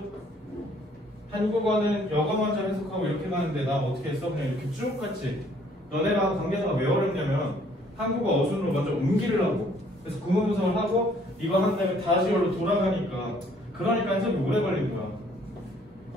한국어는 영어 먼저 해석하고 이렇게 가는데 나 어떻게 했어? 그냥 이렇게 쭉 갔지. 너네가 관계사가 왜 어렵냐면 한국어 어순으로 먼저 옮기려고. 그래서 구문분석을 하고 이거 한 다음에 다시 여기로 돌아가니까 그러니까 해석이 오래 걸린 거야.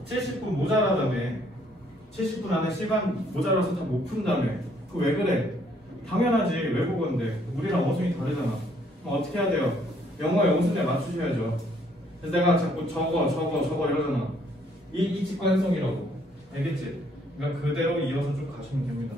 70분 모자라다며. 70분 안에 시간 모자라서 다 못 푼다며. 그왜 그래? 당연하지 외국어인데 우리랑 어순이 다르잖아. 그럼 어떻게 해야 돼요? 영어 영순에 맞추셔야죠. 그래서 내가 자꾸 저거 저거 저거 이러잖아. 이, 이 직관성이라고. 알겠지? 그러니까 그대로 이어서 쭉 가시면 됩니다.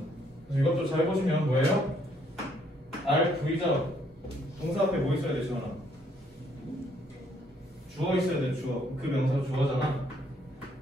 그래서 이것도 잘 보시면 뭐예요? R V자 동사 앞에 뭐 있어야 돼, 지원아? 주어 있어야 돼, 주어. 그 명사 주어잖아.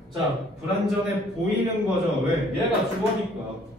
자, 불완전해 보이는 거죠. 왜? 얘가 주어니까.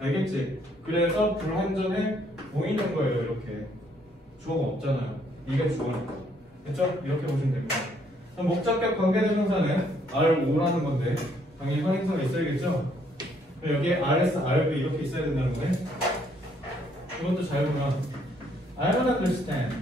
알겠지? 그래서 불완전해 보이는 거예요 이렇게 주어가 없잖아요 이게 주어니까 됐죠? 이렇게 보시면 됩니다 목적격 관계대명사는 R5라는 건데 당연히 선행사가 있어야겠죠? 여기에 RS, RV 이렇게 있어야 된다는 거네 이것도 잘 보면 I don't understand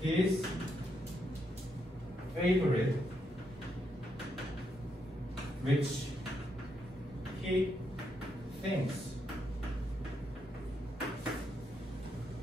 his favorite which he thinks.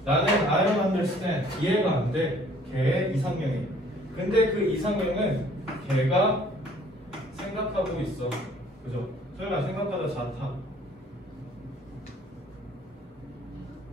나는 I don't understand. 이해가 안 돼. 걔의 이상형이. 근데 그 이상형은 걔가 생각하고 있어. 그죠? 소연아 생각하다 자타.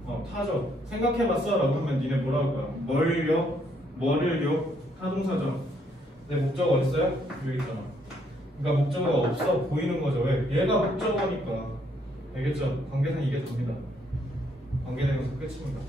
어, 타죠. 생각해봤어? 라고 하면 니네 뭐라고 할 거야? 뭘요? 뭐를요? 타동사죠. 내 목적 어딨어요? 여기 있잖아. 그러니까 목적어가 없어 보이는 거죠. 왜? 얘가 목적어니까. 알겠죠? 관계상 이게 답니다. 관계대명사 끝입니다.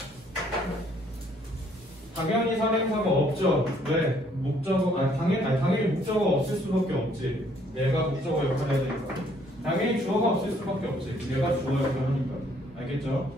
당연히 선행사가 없죠. 왜? 목적어, 아니, 당연, 아니, 당연히 목적어 없을 수밖에 없지. 얘가 목적어 역할을 해야 되니까. 당연히 주어가 없을 수밖에 없지. 얘가 주어 역할을 하니까. 알겠죠?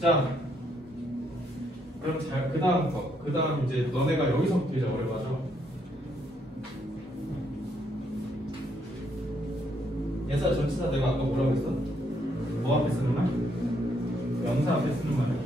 자, 그럼 잘, 그 다음 거. 그 다음 이제 너네가 여기서부터 이제 어려워져. 예사 전치사 내가 아까 뭐라고 했어? 뭐 앞에 쓰는 말? 명사 앞에 쓰는 말이야.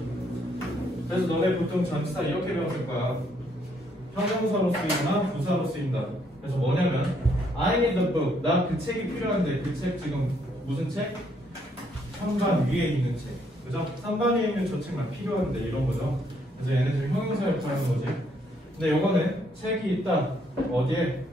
그래서 너네 보통 전치사 이렇게 배웠을 거야. 형용사로 쓰이거나 부사로 쓰인다. 그래서 뭐냐면 I need the book. 나 그 책이 필요한데 그 책 지금 무슨 책? 3반 위에 있는 책. 그죠? 3반 위에 있는 저 책만 필요한데 이런 거죠. 그래서 지금 형용사 역할을 하는 거지. 근데 요거는 책이 있다. 어디에?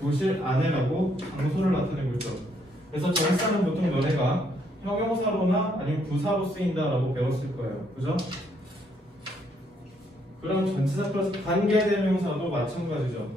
교실 안에라고 장소를 나타내고 있죠. 그래서 전치사는 보통 너네가 형용사로나 아니면 부사로 쓰인다라고 배웠을 거예요. 그죠? 그럼 전치사 플러스 관계대명사도 마찬가지죠.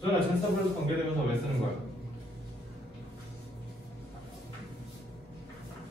저는 전치사 플러스 관계대명사 왜 쓰는 거야?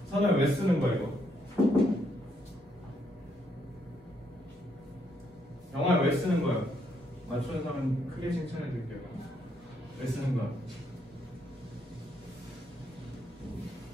선을 왜 쓰는 거야 이거? 영화 왜 쓰는 거야? 맞추는 사람은 크게 칭찬해 드릴게요. 왜 쓰는 거야?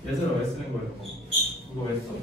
예슬아 왜 쓰는 거야? 그거 왜 써?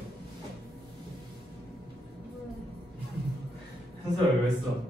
한솔 왜 써?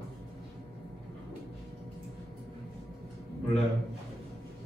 몰라요.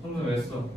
한솔 왜 써?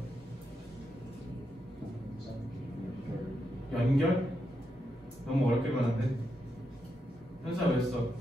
연결? 너무 어렵게 말하는데. 현사 왜 써?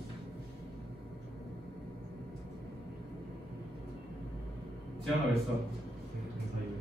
지현아 왜 써? 동사 이유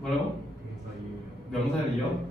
뭐라고? 동사 이유 명사를 이어?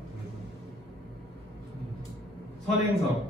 선행사.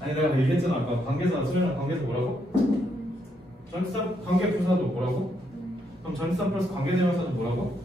아니 내가 얘기했잖아 아까 관계사 수련한 관계사 뭐라고? 전치사 관계 부사도 뭐라고? 그럼 전치사 플러스 관계대명사도 뭐라고?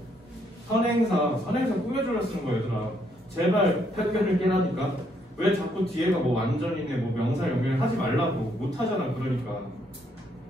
선행사 선행사 꾸며주려 쓰는 거야 얘들아. 제발 편견을 깨라니까. 왜 자꾸 뒤에가 뭐 완전이네 뭐 명사 연결 하지 말라고. 못하잖아 그러니까.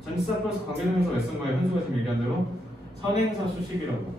전치사 플러스 관계대명사 왜 쓴 거야 현수가 지금 얘기한 대로. 선행사 수식이라고.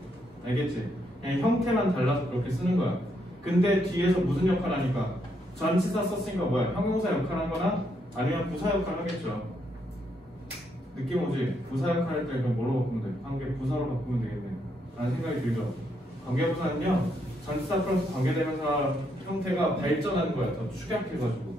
알겠지? 그냥 형태만 달라서 그렇게 쓰는 거야. 근데 뒤에서 무슨 역할 하니까? 전치사 썼으니까 뭐야? 형용사 역할 하거나 아니면 부사 역할 하겠죠. 느낌 오지? 부사 역할 할때 그럼 뭐로 바꾸면 돼? 관계 부사로 바꾸면 되겠네. 라는 생각이 들죠. 관계 부사는요 전치사 플러스 관계대명사 형태가 발전하는 거야. 더 축약해가지고.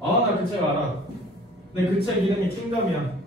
아 나 그 책 알아. 근데 그 책 이름이 킹덤이야.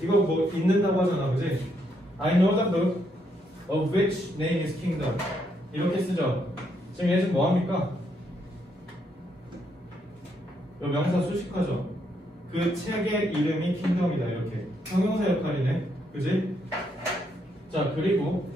이거 뭐 읽는다고 하잖아 그지? I know the book of which name is kingdom. 이렇게 쓰죠. 지금 얘 지금 뭐합니까? 요 명사 수식하죠. 그 책의 이름이 킹덤이다 이렇게. 형용사 역할이네. 그지? 자 그리고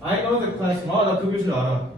I know the class. 아나 그 교실 알아.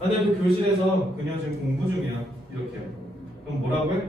아, 근데 그 교실에서 그냥 지금 공부 중이야. 이렇게. 그럼 뭐라고 해?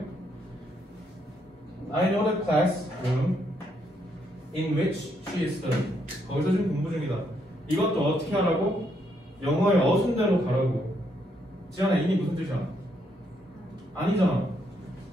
I know the classroom in which she is studying. 거기서 지금 공부 중이다. 이것도 어떻게 하라고? 영어의 어순대로 가라고. 지안아 이니 무슨 뜻이야? 아니잖아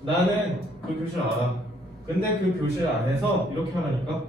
나는 그 교실 알아 근데 그 교실 안에서 이렇게 하라니까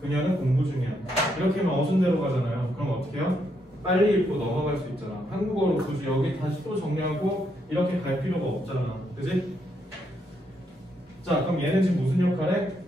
그녀는 공부 중이야 이렇게 하면 어순대로 가잖아요 그럼 어떻게 해요? 빨리 읽고 넘어갈 수 있잖아 한국어로 굳이 여기 다시 또 정리하고 이렇게 갈 필요가 없잖아 그지? 자 그럼 얘는 지금 무슨 역할에?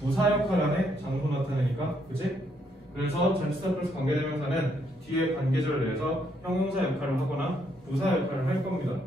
부사 역할 안에 장소 나타내니까 그지? 그래서 전치사 플러스 관계대명사는 뒤에 관계절을 내서 형용사 역할을 하거나 부사 역할을 할 겁니다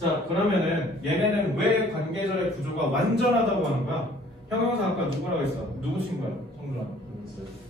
자 그러면은 얘네는 왜 관계절의 구조가 완전하다고 하는 거야? 형용사 아까 누구라고 했어? 누구 친구야? 성준아.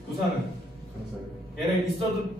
동사 얘네 있어도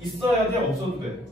있어야 돼? 없어도 돼?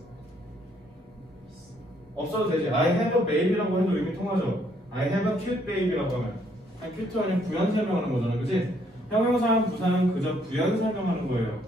없어도 되지. I have a baby라고 해도 의미 통하죠. I have a cute baby라고 하면. 아니 큐트 아니면 부연 설명하는 거잖아. 그지 형용사랑 부사는 그저 부연 설명하는 거예요.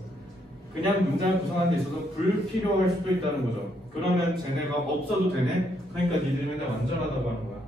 그냥 문장을 구성하는 데 있어서 불필요할 수도 있다는 거죠. 그러면 쟤네가 없어도 되네 그러니까 니들이 맨날 완전하다고 하는 거야.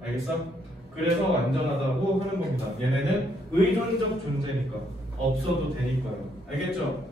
알겠어? 그래서 완전하다고 하는 겁니다. 얘네는 의존적 존재니까. 없어도 되니까요. 알겠죠?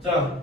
자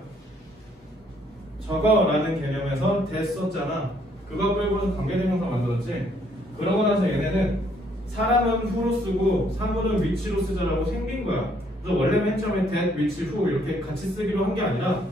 저거라는 개념에서 됐었잖아. 그거 끌고서 관계대명사 만들었지? 그러고 나서 얘네는 사람은 후로 쓰고 사물은 위치로 쓰자라고 생긴 거야. 그래서 원래 맨 처음에 that, which, who 이렇게 같이 쓰기로 한 게 아니라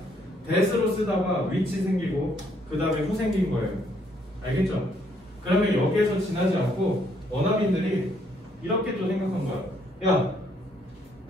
that으로 쓰다가 which 생기고 그 다음에 who 생긴 거예요 알겠죠? 그러면 여기에서 지나지 않고 원어민들이 이렇게 또 생각한 거야 야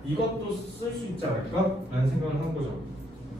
이것도 쓸 수 있지 않을까? 라는 생각을 한 거죠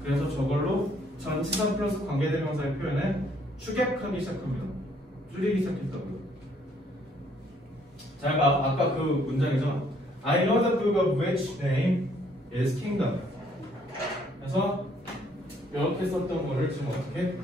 그래서 저걸로 전치사 플러스 관계대명사의 표현에 축약하기 시작합니다 줄이기 시작했다고요 자, 아, 아까 그 문장이죠. I know the book of which name is kingdom. 그래서 이렇게 썼던 거를 지금 어떻게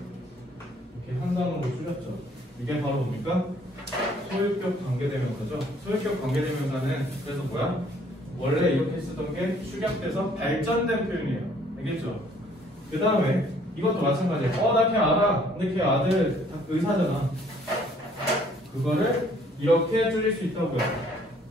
이렇게 한 단어로 줄였죠. 이게 바로 뭡니까? 소유격 관계대명사죠. 소유격 관계대명사는 그래서 뭐야? 원래 이렇게 쓰던 게 축약돼서 발전된 표현이에요. 알겠죠? 그 다음에 이것도 마찬가지예요. 어, 나 걔 알아. 근데 걔 아들 다 의사잖아. 그거를 이렇게 줄일 수 있다고요.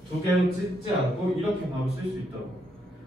두 개로 찢지 않고 이렇게 바로 쓸 수 있다고.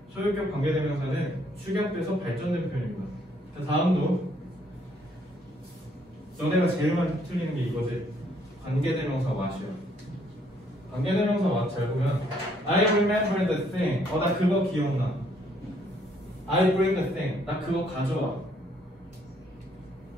소유격 관계대명사는 축약돼서 발전된 표현입니다. 자, 다음도 너네가 제일 많이 틀리는 게 이거지. 관계대명사 what이야. 관계대명사 what 잘 보면 I remember the thing. 어, 나 그거 기억나. I bring the thing. 나 그거 가져와.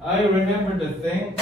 I remember the thing.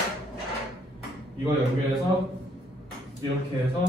이거 연결해서 이렇게 해서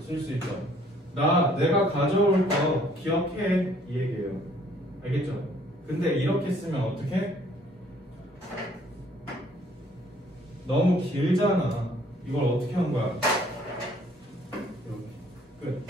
쓸 수 있죠. 나 내가 가져올 거 기억해 이 얘기예요. 알겠죠? 근데 이렇게 쓰면 어떻게? 너무 길잖아. 이걸 어떻게 한 거야? 이렇게 끝.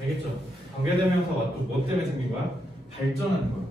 알겠죠? 관계대명사가 또뭐 때문에 생긴 거야? 발전하는 거야.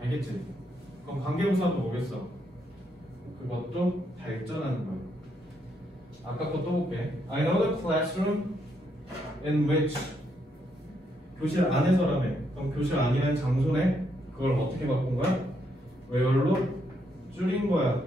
알겠지? 그럼 관계부사도 뭐겠어? 그것도 발전하는 거야. 아까 거 또 볼게. I know the classroom in which 교실 안에서라며. 그럼 교실 아니라는 장소네. 그걸 어떻게 바꾼 거야? where로 줄인 거야.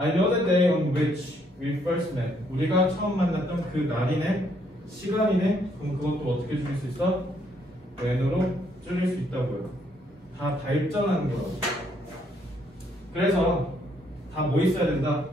I know the day on which we first met. 우리가 처음 만났던 그 날이네, 시간이네. 그럼 그것도 어떻게 줄일 수 있어? when으로 줄일 수 있다고요. 다 발전하는 거라고. 그래서 다 뭐 있어야 된다?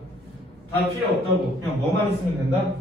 다 필요 없다고. 그냥 뭐만 있으면 된다?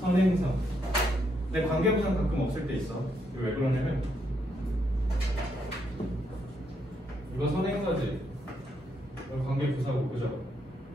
선행사. 근데 관계부상 가끔 없을 때 있어. 왜 그러냐면 이거 선행사지. 이거 관계 부사고 그죠?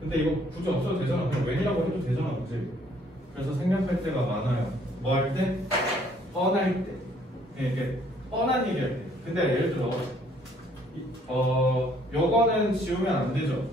근데 이거 굳이 없어도 되잖아. 그냥 왜냐고 해도 되잖아, 그지? 그래서 생략할 때가 많아요. 뭐 할 때? 뻔할 때. 그냥 이렇게 뻔한 얘기할 때. 근데 예를 들어 이- 어 요거는 지우면 안 되죠.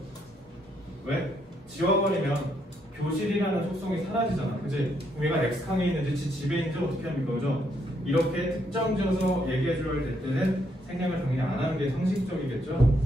왜? 지워버리면 교실이라는 속성이 사라지잖아. 그지? 얘가 엑스강에 있는지 지 집에 있는지 어떻게 합니까? 그죠? 이렇게 특정 지어서 얘기해 줘야 될 때는 생략을 당연히 안 하는 게 상식적이겠죠?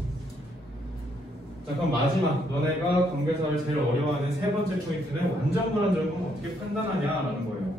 자 그럼 마지막 너네가 관계사를 제일 어려워하는 세 번째 포인트는 완전 불안정은 어떻게 판단하냐라는 거예요.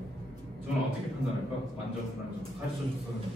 저는 어떻게 판단할까? 완전 불안정 가르쳐 줬었는데.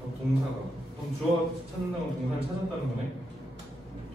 그럼 동사가 그럼 주어 찾는다는 건 동사를 찾았다는 거네.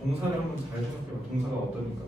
동사를 한번 잘 생각해봐. 동사가 어떠니까?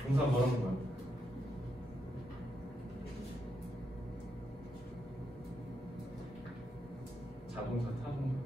동사 뭐라는 거야? 자동사, 타동사.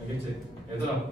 알겠지? 얘들아,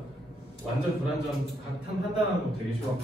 완전 불안전 각 한- 판단하는 거 되게 쉬워.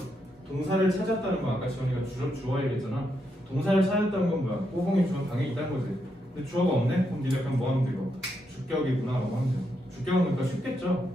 동사를 찾았다는 거 아까 지원이가 주, 주어 얘기했잖아. 동사를 찾았다는 건 뭐야? 꼬봉이 주어 당연히 있다는 거지. 근데 주어가 없네? 그럼 니네 그냥 뭐 하면 돼요? 주격이구나 라고 하면 돼요. 주격은 그러니까 쉽겠죠?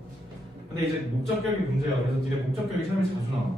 근데 이제 목적격이 문제야. 그래서 니네 목적격이 시험에 자주 나와.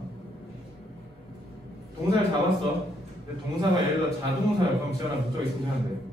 동사를 잡았어. 근데 동사가 예를 들어 자동사야. 그럼 지원아 목적이 있으면 되는데.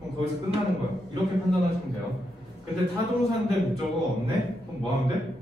그럼 거기서 끝나는 거야. 이렇게 판단하시면 돼요. 근데 타동사인데 목적어가 없네? 그럼 뭐 하면 돼?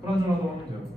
불안전하다고 하면 돼요.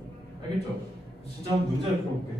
알겠죠? 진짜 한번 문제를 풀어볼게.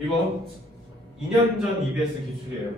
이거 2년 전 EBS 기출이에요.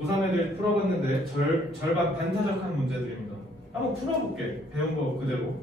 고3 애들 풀어봤는데 절, 절반 반타적한 문제들입니다. 한번 풀어볼게. 배운 거 그대로.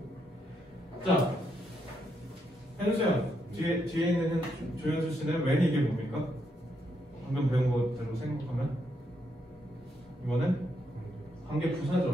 자, 현수연 뒤에, 뒤에 있는 현- 조현수 씨는 웬 이게 뭡니까? 방금 배운 거대로 생각하면 이거는 관계 부사죠.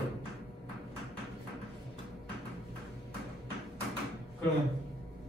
그러면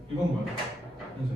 이건 뭐야? 현수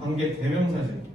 관계 대명사지.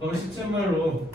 그럼 시체말로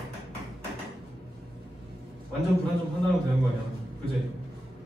완전 불안정 판단하면 되는 거 아니야? 그지?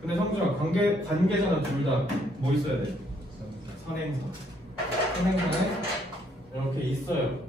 근데 성주야 관계 관계잖아 둘 다 뭐 있어야 돼? 선행사. 선행사는 이렇게 있어요.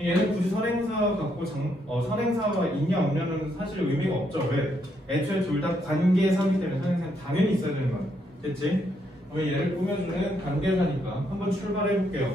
얘는 굳이 선행사 갖고 장, 어, 선행사가 있냐 없냐는 사실 의미가 없죠. 왜? 애초에 둘 다 관계사기 때문에 선행사는 당연히 있어야 되는 거야. 됐지? 그럼 얘를 꾸며주는 관계사니까 한번 출발해 볼게요.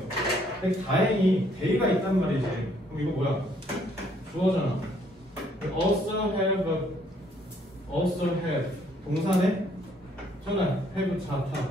근데 다행히 대의가 있단 말이지. 그럼 이거 뭐야? 주어잖아. also have a, also have 동사네? 전화 have 자타.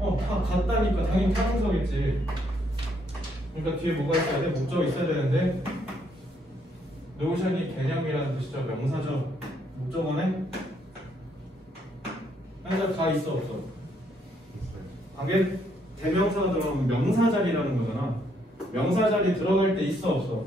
어 다 같다니까 당연히 타동사겠지. 그러니까 뒤에 뭐가 있어야 돼? 목적 있어야 되는데 노션이 개념이라는 뜻이죠. 명사죠. 목적어네. 현재 다 있어 없어? 관계 대명사가 들어가면 명사 자리라는 거잖아. 명사 자리 들어갈 때 있어 없어?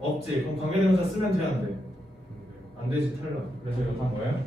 없지. 그럼 관계대명사 쓰면 돼안 되지 탈락. 그래서 이거 다 뭐예요?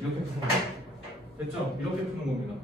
이렇게 푸는 거. 됐죠? 이렇게 푸는 겁니다.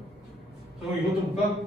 자, 그럼 이것도 볼까?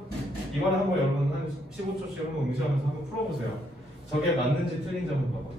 이번에 한번 여러분 한 15초씩 한번 응시하면서 한번 풀어보세요. 저게 맞는지 틀린지 한번 봐봐.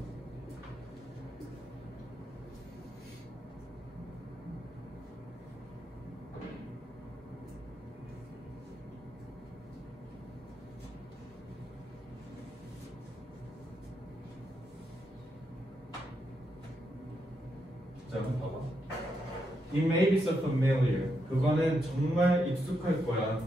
자, 한번 봐봐. It may be so familiar. 그거는 정말 익숙할 거야.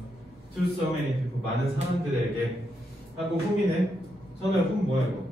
To so many people. 많은 사람들에게. 하고 훔이네. 선우야, 훔 뭐야 이거?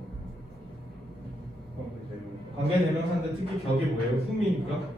관계 대명사인데 특히 격이 뭐예요? 훔이니까?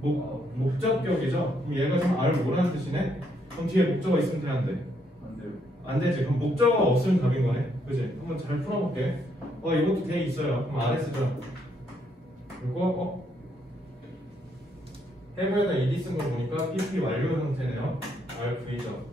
목, 목적격이죠? 그럼 얘가 지금 R 뭐라는 뜻이네? 그럼 뒤에 목적어 있으면 돼, 안 돼요. 안 되지. 그럼 목적어가 없으면 답인 거네. 그지? 한번 잘 풀어볼게. 어, 이것도 돼 있어요. 그럼 아래 쓰죠. 그리고, 어? 해부에다 ed 쓴거 보니까 pp 완료 형태네요. RV죠.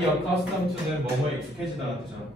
이 accustomed to 뭐뭐에 익숙해지다가 되잖아.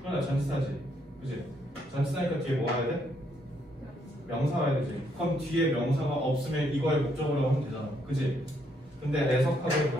그러나 전치사지. 그지? 전치사니까 뒤에 뭐 와야 돼? 명사 와야 되지. 그럼 뒤에 명사가 없으면 이거의 목적어라고 하면 되잖아. 그지? 근데 애석하게 해도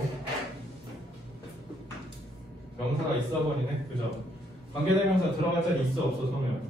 명사가 있어 버리네. 그죠? 관계대명사 들어갈 자리 있어 없어? 없어요.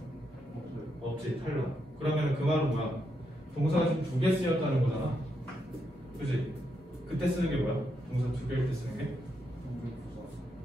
없지 탈락. 그러면 그 말은 뭐야? 동사가 지금 두 개 쓰였다는 거잖아. 그지? 그때 쓰는 게 뭐야? 동사 두 개일 때 쓰는 게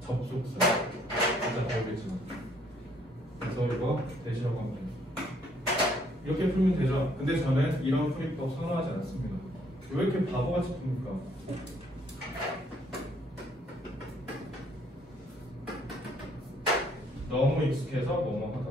접속사. 일단 배우겠지만. 그래서 이거 대시라고 합니다. 이렇게 풀면 되죠. 근데 저는 이런 풀이법 선호하지 않습니다. 왜 이렇게 바보같이 풉니까? 너무 익숙해서 뭐뭐 하다.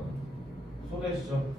소대시죠.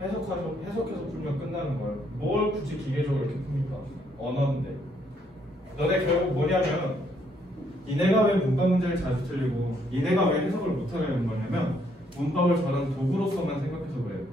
해석하죠. 해석해서 풀면 끝나는 거예요. 뭘 굳이 기계적으로 이렇게 풉니까? 언어인데. 너네 결국 뭐냐면 이내가 왜 문법 문제를 자주 틀리고 이내가 왜 해석을 못하게 되는 거냐면 문법을 저는 도구로서만 생각해서 그래요.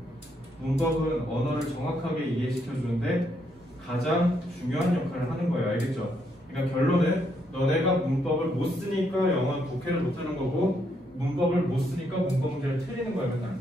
문법은 언어를 정확하게 이해시켜 주는데 가장 중요한 역할을 하는 거예요. 알겠죠? 그러니까 결론은 너네가 문법을 못 쓰니까 영어는 독해를 못하는 거고 문법을 못 쓰니까 문법 문제를 틀리는 거예요. 맨날.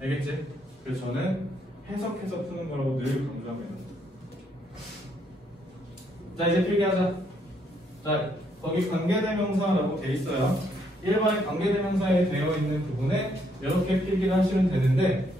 알겠지? 그래서 저는 해석해서 푸는 거라고 늘 강조합니다. 자 이제 필기하자. 자 거기 관계대명사라고 돼 있어요. 1번에 관계대명사에 되어 있는 부분에 이렇게 필기를 하시면 되는데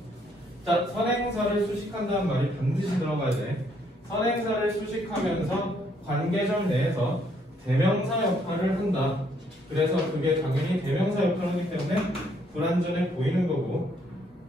자 선행사를 수식한다는 말이 반드시 들어가야 돼. 선행사를 수식하면서 관계절 내에서 대명사 역할을 한다. 그래서 그게 당연히 대명사 역할을 하기 때문에 불완전해 보이는 거고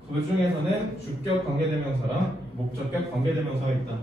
그 중에서는 주격 관계대명사랑 목적격 관계대명사가 있다.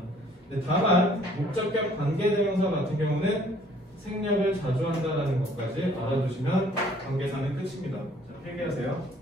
다만 목적격 관계대명사 같은 경우는 생략을 자주 한다는 것까지 알아두시면 관계사는 끝입니다. 자, 필기하세요.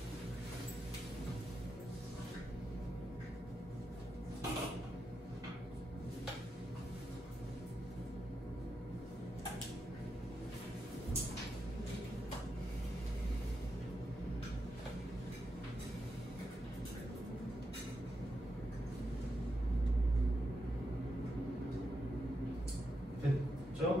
됐죠?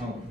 어.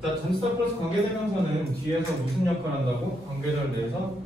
자, 전치사 플러스 관계대명사는 뒤에서 무슨 역할을 한다고? 관계절 내에서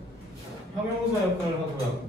형용사 역할을 하고요.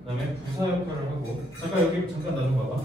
그다음에 부사 역할을 하고. 잠깐 여기 잠깐 나좀 봐봐.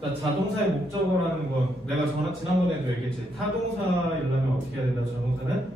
자, 자동사의 목적어라는 건 내가 전, 지난번에도 얘기했지. 타동사이려면 어떻게 해야 된다? 자동사는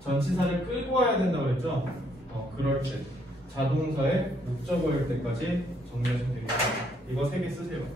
전치사를 끌고 와야 된다고 그랬죠? 어, 그럴 때. 자동사의 목적어일 때까지 정리하시면 되겠습니다. 이거 세 개 쓰세요.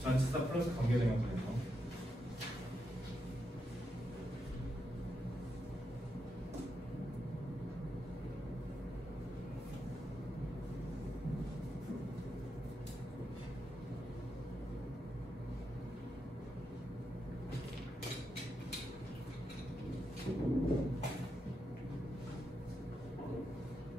전치사 플러스 관계대명사에서.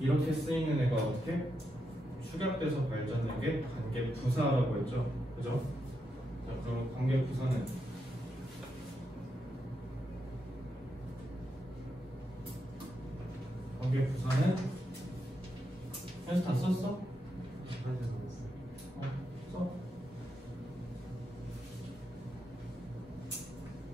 이렇게 쓰이는 애가 어떻게? 축약돼서 발전된 게 관계 부사라고 했죠. 그죠? 자, 그럼 관계 부사는 관계 부사는 현수 다 썼어 써.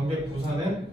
관계 부사는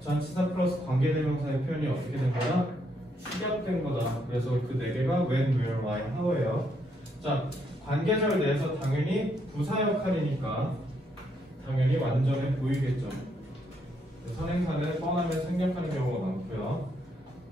전치사 플러스 관계대명사의 표현이 어떻게 된 거야? 축약된 거다. 그래서 그 네 개가 when, where, why, how예요. 자, 관계절 내에서 당연히 부사 역할이니까 당연히 완전해 보이겠죠. 선행사는 뻔하면 생략하는 경우가 많고요.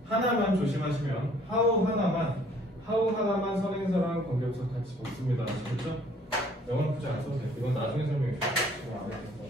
하나만 조심하시면 how 하나만 how 하나만 선행사랑 관계부사 같이 먹습니다. 아시겠죠? 영어는 굳이 안 써도 돼요. 이건 나중에 설명해 줄게요.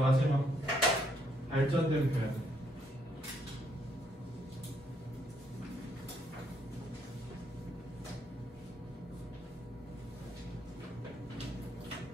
마지막 발전된 표현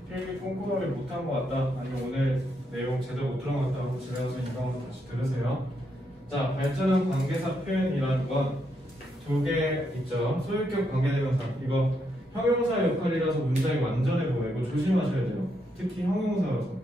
필기 꼼꼼하게 못한 것 같다 아니면 오늘 내용 제대로 못 하고 집에 가서 이거 다시 들으세요 자 발전은 관계사 표현이라는 건 두 개 있죠 소유격 관계대명사 이거 형용사 역할이라서 문장이 완전해. 이거 조심하셔야 돼요. 특히 형용사라서.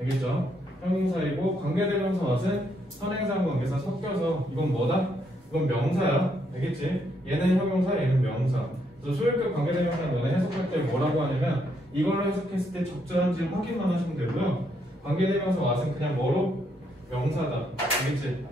알겠죠? 형용사이고 관계대명사 왓은 선행사 관계사 섞여서 이건 뭐다? 이건 명사야. 알겠지? 얘는 형용사, 얘는 명사. 그래서 소유격 관계대명사 너네 해석할 때 뭐라고 하냐면 이걸로 해석했을 때 적절한지 확인만 하시면 되고요. 관계대명사 왓은 그냥 뭐로? 명사다. 알겠지?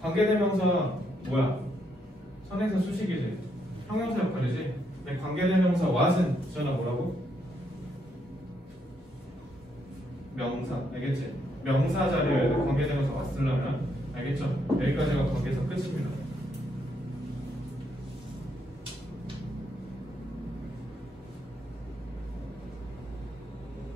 관계대명사 뭐야? 선행사 수식이지. 형용사 역할이지. 근데 관계대명사 what은 전화 뭐라고? 명사 알겠지? 명사 자리에 관계대명사 왔으려면 알겠죠? 여기까지가 관계에서 끝입니다.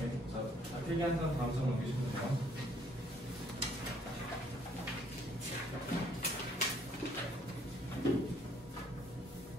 네, 자, 자, 필기 한장 다음 장 넘기시면 돼요.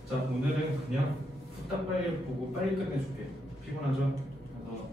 자, 오늘은 그냥 후딱 빨리 보고 빨리 끝내줄게. 피곤하죠? 그래서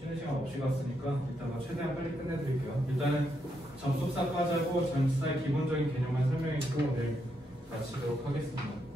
쉬는 시간 없이 갔으니까 이따가 최대한 빨리 끝내드릴게요. 일단은 접속사 까자고 전치사의 기본적인 개념만 설명했고 내일 마치도록 하겠습니다.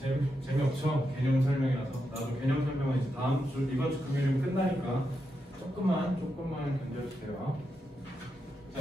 재미, 재미없죠? 개념 설명이라서 나도 개념 설명은 이제 다음 주 이번 주 금요일이면 끝나니까 조금만 조금만 견뎌주세요. 자,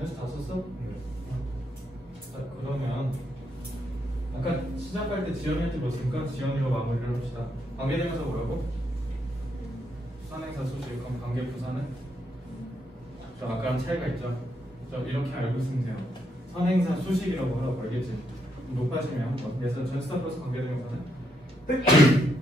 연습 다 썼어? 자 그러면 아까 시작할 때 지연이한테 넣었으니까 지연이로 마무리를 합시다. 관계되면서 뭐라고? 수산행사 수식 그럼 관계 부사는? 저 아까랑 차이가 있죠? 저 이렇게 알고 있으면 돼요. 선행사 수식이라고 하라고 알겠지? 높아지면 뭐, 그래서 전치사 플러스 관계대명사는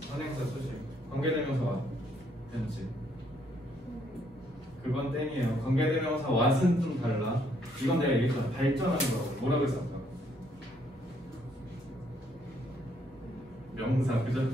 선행사 수식 관계대명사 와 됐지? 그건 땡이에요. 관계대명사 왓은 좀 달라. 이건 내가 얘기했잖아. 발전하는 거라고. 뭐라고 했어? 아까? 명사, 그죠?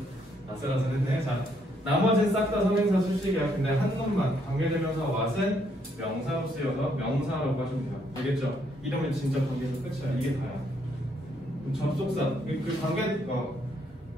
아슬아슬했네. 자, 나머지는 싹다 선행사 수식이야. 근데 한 놈만 관계대명사 왓은 명사로 쓰여서 명사라고 하시면 돼요. 알겠죠? 이러면 진짜 관계에서 끝이야. 이게 다야. 그럼 접속사, 그, 그 관계, 어,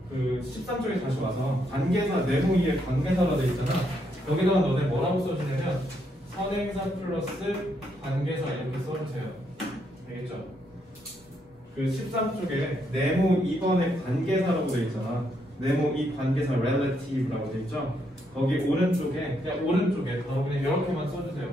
그 13쪽에 다시 와서 관계사 네모 위에 관계사가 돼 있잖아. 여기다가 너네 뭐라고 써주냐면 선행사 플러스 관계사 이렇게 써주세요. 알겠죠? 그 13쪽에 네모 2번에 관계사라고 돼 있잖아. 네모 이 관계사 relative라고 돼 있죠. 거기 오른쪽에 그냥 오른쪽에 바로 그냥 이렇게만 써주세요.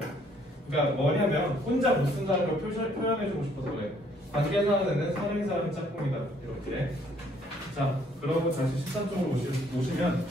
그러니까 뭐냐면 혼자 못 쓴다는 걸 표시, 표현해주고 싶어서 그래. 관계사는 선행사는 짝꿍이다. 이렇게. 자, 그러고 다시 13쪽으로 오시, 오시면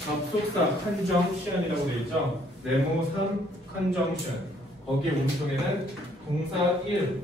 접속사 conjunction이라고 되어 있죠. 네모 3 conjunction. 거기에 오른쪽에는 동사 1,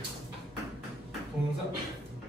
동사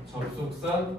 접속사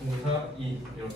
동사 2 이렇게.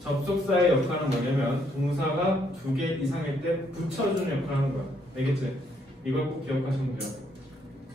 접속사의 역할은 뭐냐면 동사가 두 개 이상일 때 붙여주는 역할을 하는 거야. 알겠지? 이걸 꼭 기억하시면 돼요.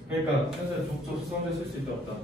그러니까 현재 접속사 쓸수 있다 없다?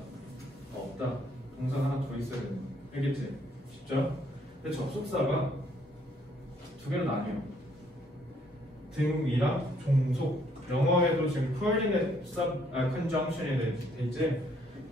없다. 동사가 하나 더 있어야 되는 거야. 알겠지? 쉽죠? 근데 접속사가 두 개로 나뉘어. 등위랑 종속. 영어에도 지금 coordinate sub 아, conjunction이 돼돼 있지.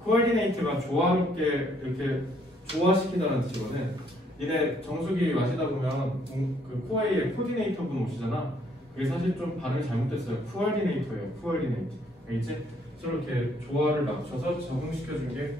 coordinate가 조화롭게 이렇게 조화시키다는 뜻이거든. 니네 정수기 마시다 보면 공- 그 코웨이에 코디네이터 분 오시잖아. 그게 사실 좀 발음이 잘못됐어요. 코어디네이터예요. 코어디네이터. 알겠지? 서로 이렇게 조화를 맞춰서 적응시켜준 게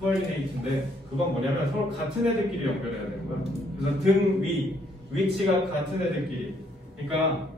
코어디네이트인데 그건 뭐냐면 서로 같은 애들끼리 연결해야 되는 거야. 그래서 등 위, 위치가 같은 애들끼리. 그러니까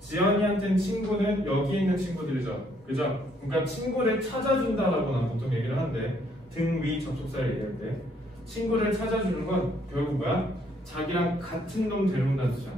지연이한테는 친구는 여기 있는 친구들이죠. 그죠? 그러니까 친구를 찾아준다라고 난 보통 얘기를 하는데 등위 접속사를 얘기할 때 친구를 찾아주는 건 결국 뭐야? 자기랑 같은 놈 데려온다는 뜻이야.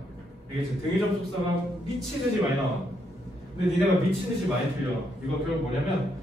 알겠지? 등위 접속사가 미치듯이 많이 나와. 근데 니네가 미치듯이 많이 틀려. 이거 결국 뭐냐면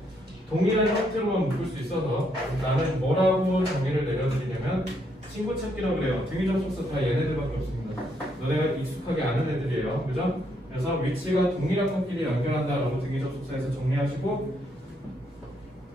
동일한 형태로만 묶을 수 있어서 나는 뭐라고 정의를 내려드리냐면 친구 찾기라고 그래요. 등위 접속사 다 얘네들밖에 없습니다. 너네가 익숙하게 아는 애들이에요. 그죠? 그래서 위치가 동일한 것끼리 연결한다라고 등위 접속사에서 정리하시고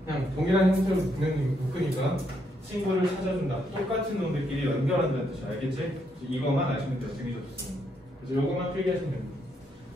그냥 동일한 형태로 묶는, 묶으니까 친구를 찾아준다. 똑같은 놈들끼리 연결한다는 뜻이야. 알겠지? 이거만 아시면 돼요. 등위 접속사. 그래서 이거만 필기하시면 됩니다.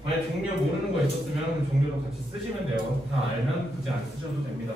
만약 종류 모르는 거 있었으면 그 종류도 같이 쓰시면 돼요. 다 알면 굳이 안 쓰셔도 됩니다.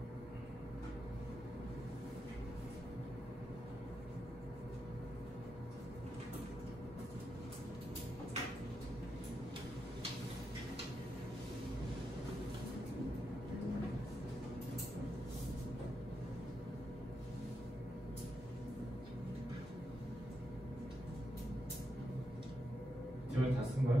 이번 다쓴 거야?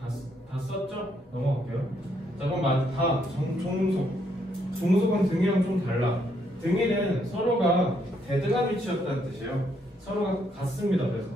다, 쓰- 다 썼죠? 넘어갈게요. 자 그럼 마- 다 정, 종속. 종속은 등이랑 좀 달라. 등이는 서로가 대등한 위치였다는 뜻이에요. 서로가 같습니다. 그래서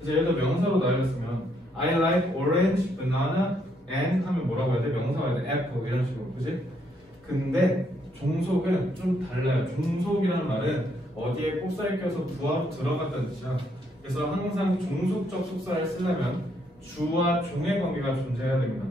그래서 예를 들어 명사로 나열했으면 I like orange, banana, and 하면 뭐라고 해야 돼? 명사가 해야 돼? apple 이런 식으로 그지? 근데 종속은 좀 달라요. 종속이라는 말은 어디에 꼽사리 껴서 부하로 들어갔다는 뜻이야. 그래서 항상 종속적 속사를 쓰려면 주와 종의 관계가 존재해야 됩니다.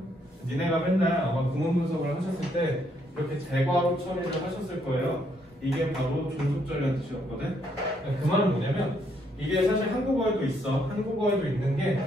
니네가 맨날 아마 구문 분석을 하셨을 때 이렇게 대괄호 처리를 하셨을 거예요. 이게 바로 종속절이라는 뜻이었거든. 그러니까 그 말은 뭐냐면 이게 사실 한국어에도 있어. 한국어에도 있는 게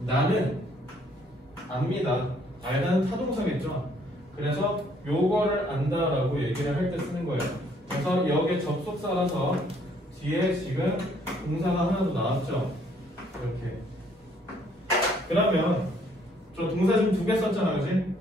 나는 압니다. 알다는 타동사겠죠. 그래서 요거를 안다라고 얘기를 할 때 쓰는 거예요. 그래서 여기에 접속사라서 뒤에 지금 동사가 하나 더 나왔죠. 이렇게. 그러면 저 동사 지금 두 개 썼잖아, 그지?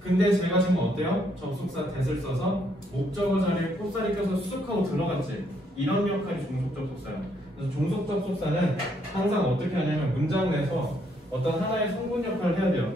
근데 제가 지금 어때요? 접속사 대을 써서 목적어 자리에 꼽사리 껴서 쑥 하고 들어갔지. 이런 역할이 종속 접속사예요. 그래서 종속 접속사는 항상 어떻게 하냐면 문장 내에서 어떤 하나의 성분 역할을 해야 돼요.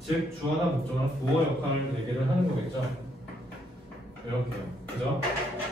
즉 주어나 목적어나 보어 역할을 얘기를 하는 거겠죠. 이렇게요. 그죠?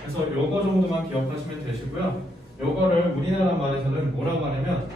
그래서 요거 정도만 기억하시면 되시고요. 요거를 우리나라 말에서는 뭐라고 하냐면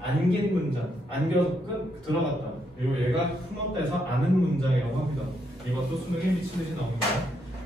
안긴 문장, 안겨서 끝 들어갔다. 그리고 얘가 흠업돼서 아는 문장이라고 합니다. 이것도 수능에 미친 듯이 나옵니다.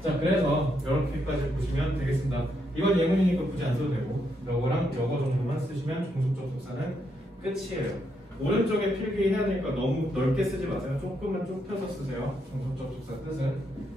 자, 그래서 이렇게까지 보시면 되겠습니다. 이건 예문이니까 굳이 안 써도 되고 요거랑 요거 정도만 쓰시면 종속적 속사는 끝이에요. 오른쪽에 필기해야 되니까 너무 넓게 쓰지 마세요. 조금만 좁혀서 쓰세요. 종속적 속사 뜻은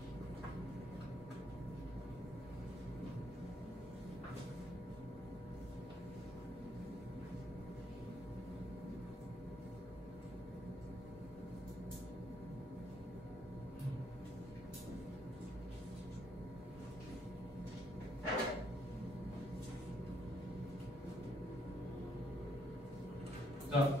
자,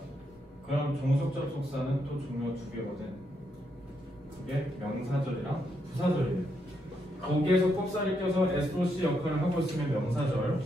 그럼 종속 접속사는 또 종류가 두 개거든. 그게 명사절이랑 부사절이에요. 거기에서 꼽살이 껴서 SOC 역할을 하고 있으면 명사절.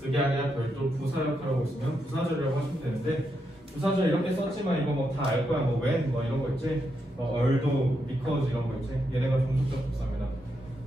그게 아니라 별도 부사 역할을 하고 있으면 부사절이라고 하시면 되는데 부사절 이렇게 썼지만 이거 뭐 다 알 거야. 뭐 when 뭐 이런 거 있지. 뭐 얼도 because 이런 거 있지. 얘네가 종속 접속사입니다.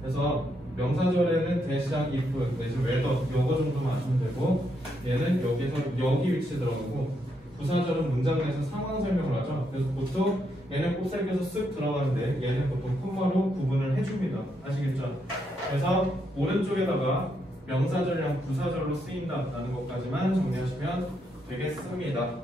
그래서 명사절에는 대시랑 if 대신 whether 요거 정도만 아시면 되고 얘는 여기서 여기 위치 들어가고 부사절은 문장 내에서 상황 설명을 하죠. 그래서 보통 얘는 곱살겨서 쓱 들어가는데 얘는 보통 콤마로 구분을 해줍니다. 아시겠죠? 그래서 오른쪽에다가 명사절이랑 부사절로 쓰인다라는 것까지만 정리하시면 되겠습니다.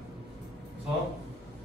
그래서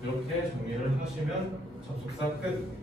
이렇게 정리를 하시면 접속사 끝.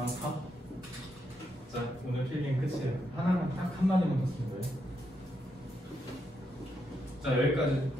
다음 파. 자 오늘 필기 끝이에요. 하나만 딱 한마디만 더 쓰는 거예요. 자 여기까지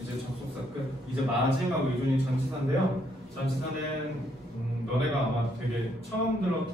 이제 접속사 끝. 이제 마지막 의존이 전치사인데요. 전치사는 음, 너네가 아마 되게 처음 들어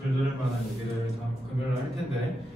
들을 만한 얘기를 다 금요일에 할 텐데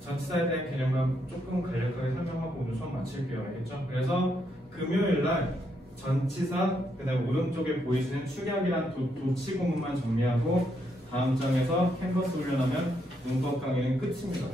전치사에 대한 개념만 조금 간략하게 설명하고 오늘 수업 마칠게요. 알겠죠? 그래서 금요일 날 전치사 그다음 오른쪽에 보이시는 축약이란 도, 도치 구문만 정리하고 다음 장에서 캔버스 훈련하면 문법 강의는 끝입니다.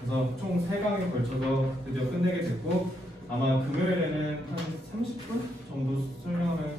그래서 총 3강에 걸쳐서 드디어 끝내게 됐고 아마 금요일에는 한 30분 정도 설명하면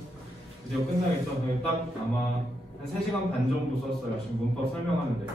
드디어 끝나겠죠. 딱 아마 한 3시간 반 정도 썼어요. 지금 문법 설명하는데.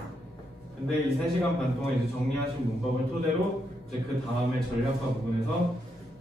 근데 이 3시간 반 동안 이제 정리하신 문법을 토대로 이제 그 다음에 전략과 부분에서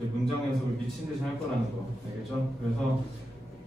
문장 연습을 미친 듯이 할 거라는 거 알겠죠? 그래서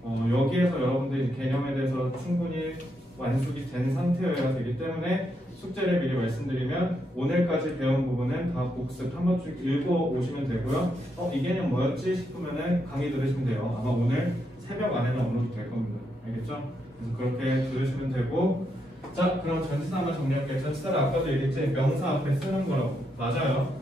어, 여기에서 여러분들이 개념에 대해서 충분히 완숙이 된 상태여야 되기 때문에 숙제를 미리 말씀드리면 오늘까지 배운 부분은 다 복습 한 번씩 읽어 오시면 되고요. 어, 이 개념 뭐였지 싶으면은 강의 들으시면 돼요. 아마 오늘 새벽 안에는 업로드 될 겁니다. 알겠죠? 그래서 그렇게 들으시면 되고 자 그럼 전치사 한번 정리할게요. 전치사를 아까도 얘기했지 명사 앞에 쓰는 거라고 맞아요.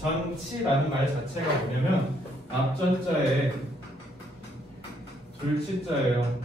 전치라는 말 자체가 뭐냐면 앞전자에 둘치자예요.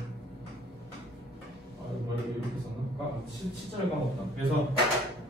아, 이거 이렇게 썼나? 아, 치, 치자를 까먹었다. 그래서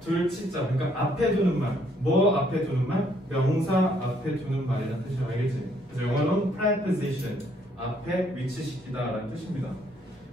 둘치자, 그러니까 앞에 두는 말, 뭐 앞에 두는 말? 명사 앞에 두는 말이라는 뜻이죠. 알겠지? 그래서 영어로는 preposition, 앞에 위치시키다 라는 뜻입니다.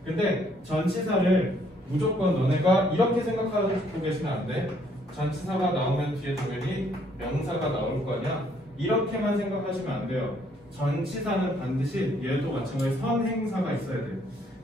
근데 전치사를 무조건 너네가 이렇게 생각하고 계시면 안 돼. 전치사가 나오면 뒤에 당연히 명사가 나올 거 아니야. 이렇게만 생각하시면 안 돼요. 전치사는 반드시 얘도 마찬가지로 선행사가 있어야 돼요.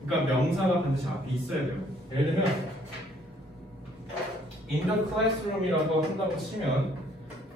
그러니까 명사가 반드시 앞에 있어야 돼요. 예를 들면 in the classroom이라고 한다고 치면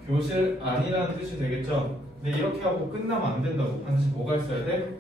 교실 안이라는 뜻이 되겠죠. 근데 이렇게 하고 끝나면 안 된다고. 반드시 뭐가 있어야 돼?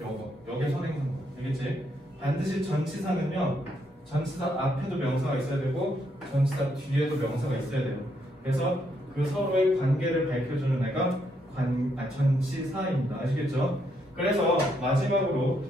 요거. 여기에 선행사인 거. 알겠지? 반드시 전치사는요. 전치사 앞에도 명사가 있어야 되고 전치사 뒤에도 명사가 있어야 돼요. 그래서 그 서로의 관계를 밝혀주는 애가 관, 아, 전치사입니다. 아시겠죠? 그래서 마지막으로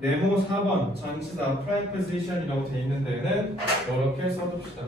네모 4번 전치사 preposition이라고 돼 있는 데는 이렇게 써둡시다.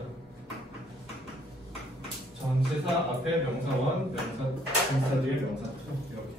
전치사 앞에 명사원, 명사, 전치사 뒤에 명사 이렇게.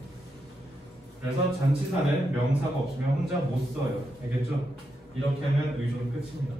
그래서 전치사는 명사가 없으면 혼자 못 써요. 알겠죠? 이렇게 하면 의존 끝입니다.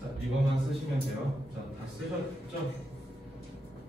자, 이것만 쓰시면 돼요. 자, 다 쓰셨죠?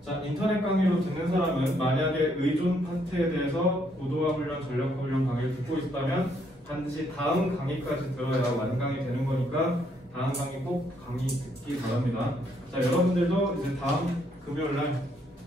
자, 인터넷 강의로 듣는 사람은 만약에 의존 파트에 대해서 고도화 훈련, 전력화 훈련 강의를 듣고 있다면 반드시 다음 강의까지 들어야 완강이 되는 거니까 다음 강의 꼭 강의 듣기 바랍니다. 자, 여러분들도 이제 다음 금요일 날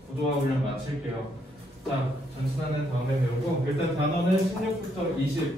고도화 훈련 마칠게요. 자, 전치사는 다음에 배우고 일단 단어는 16부터 20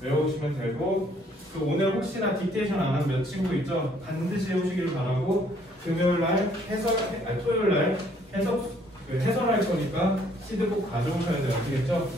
외우시면 되고 그 오늘 혹시나 딕테이션 안 한 몇 친구 있죠? 반드시 해오시기를 바라고 금요일 날 해설 아니 토요일 날 해석 그 해설할 거니까 시드 꼭 가져오셔야 돼요. 아시겠죠?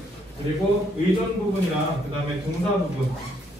그리고 의존 부분이랑 그 다음에 동사 부분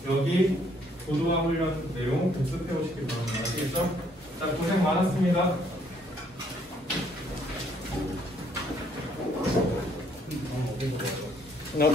여기 고도화 훈련 내용 복습해 오시길 바랍니다. 아시겠죠? 자 고생 많았습니다.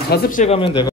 자습실 가면 내가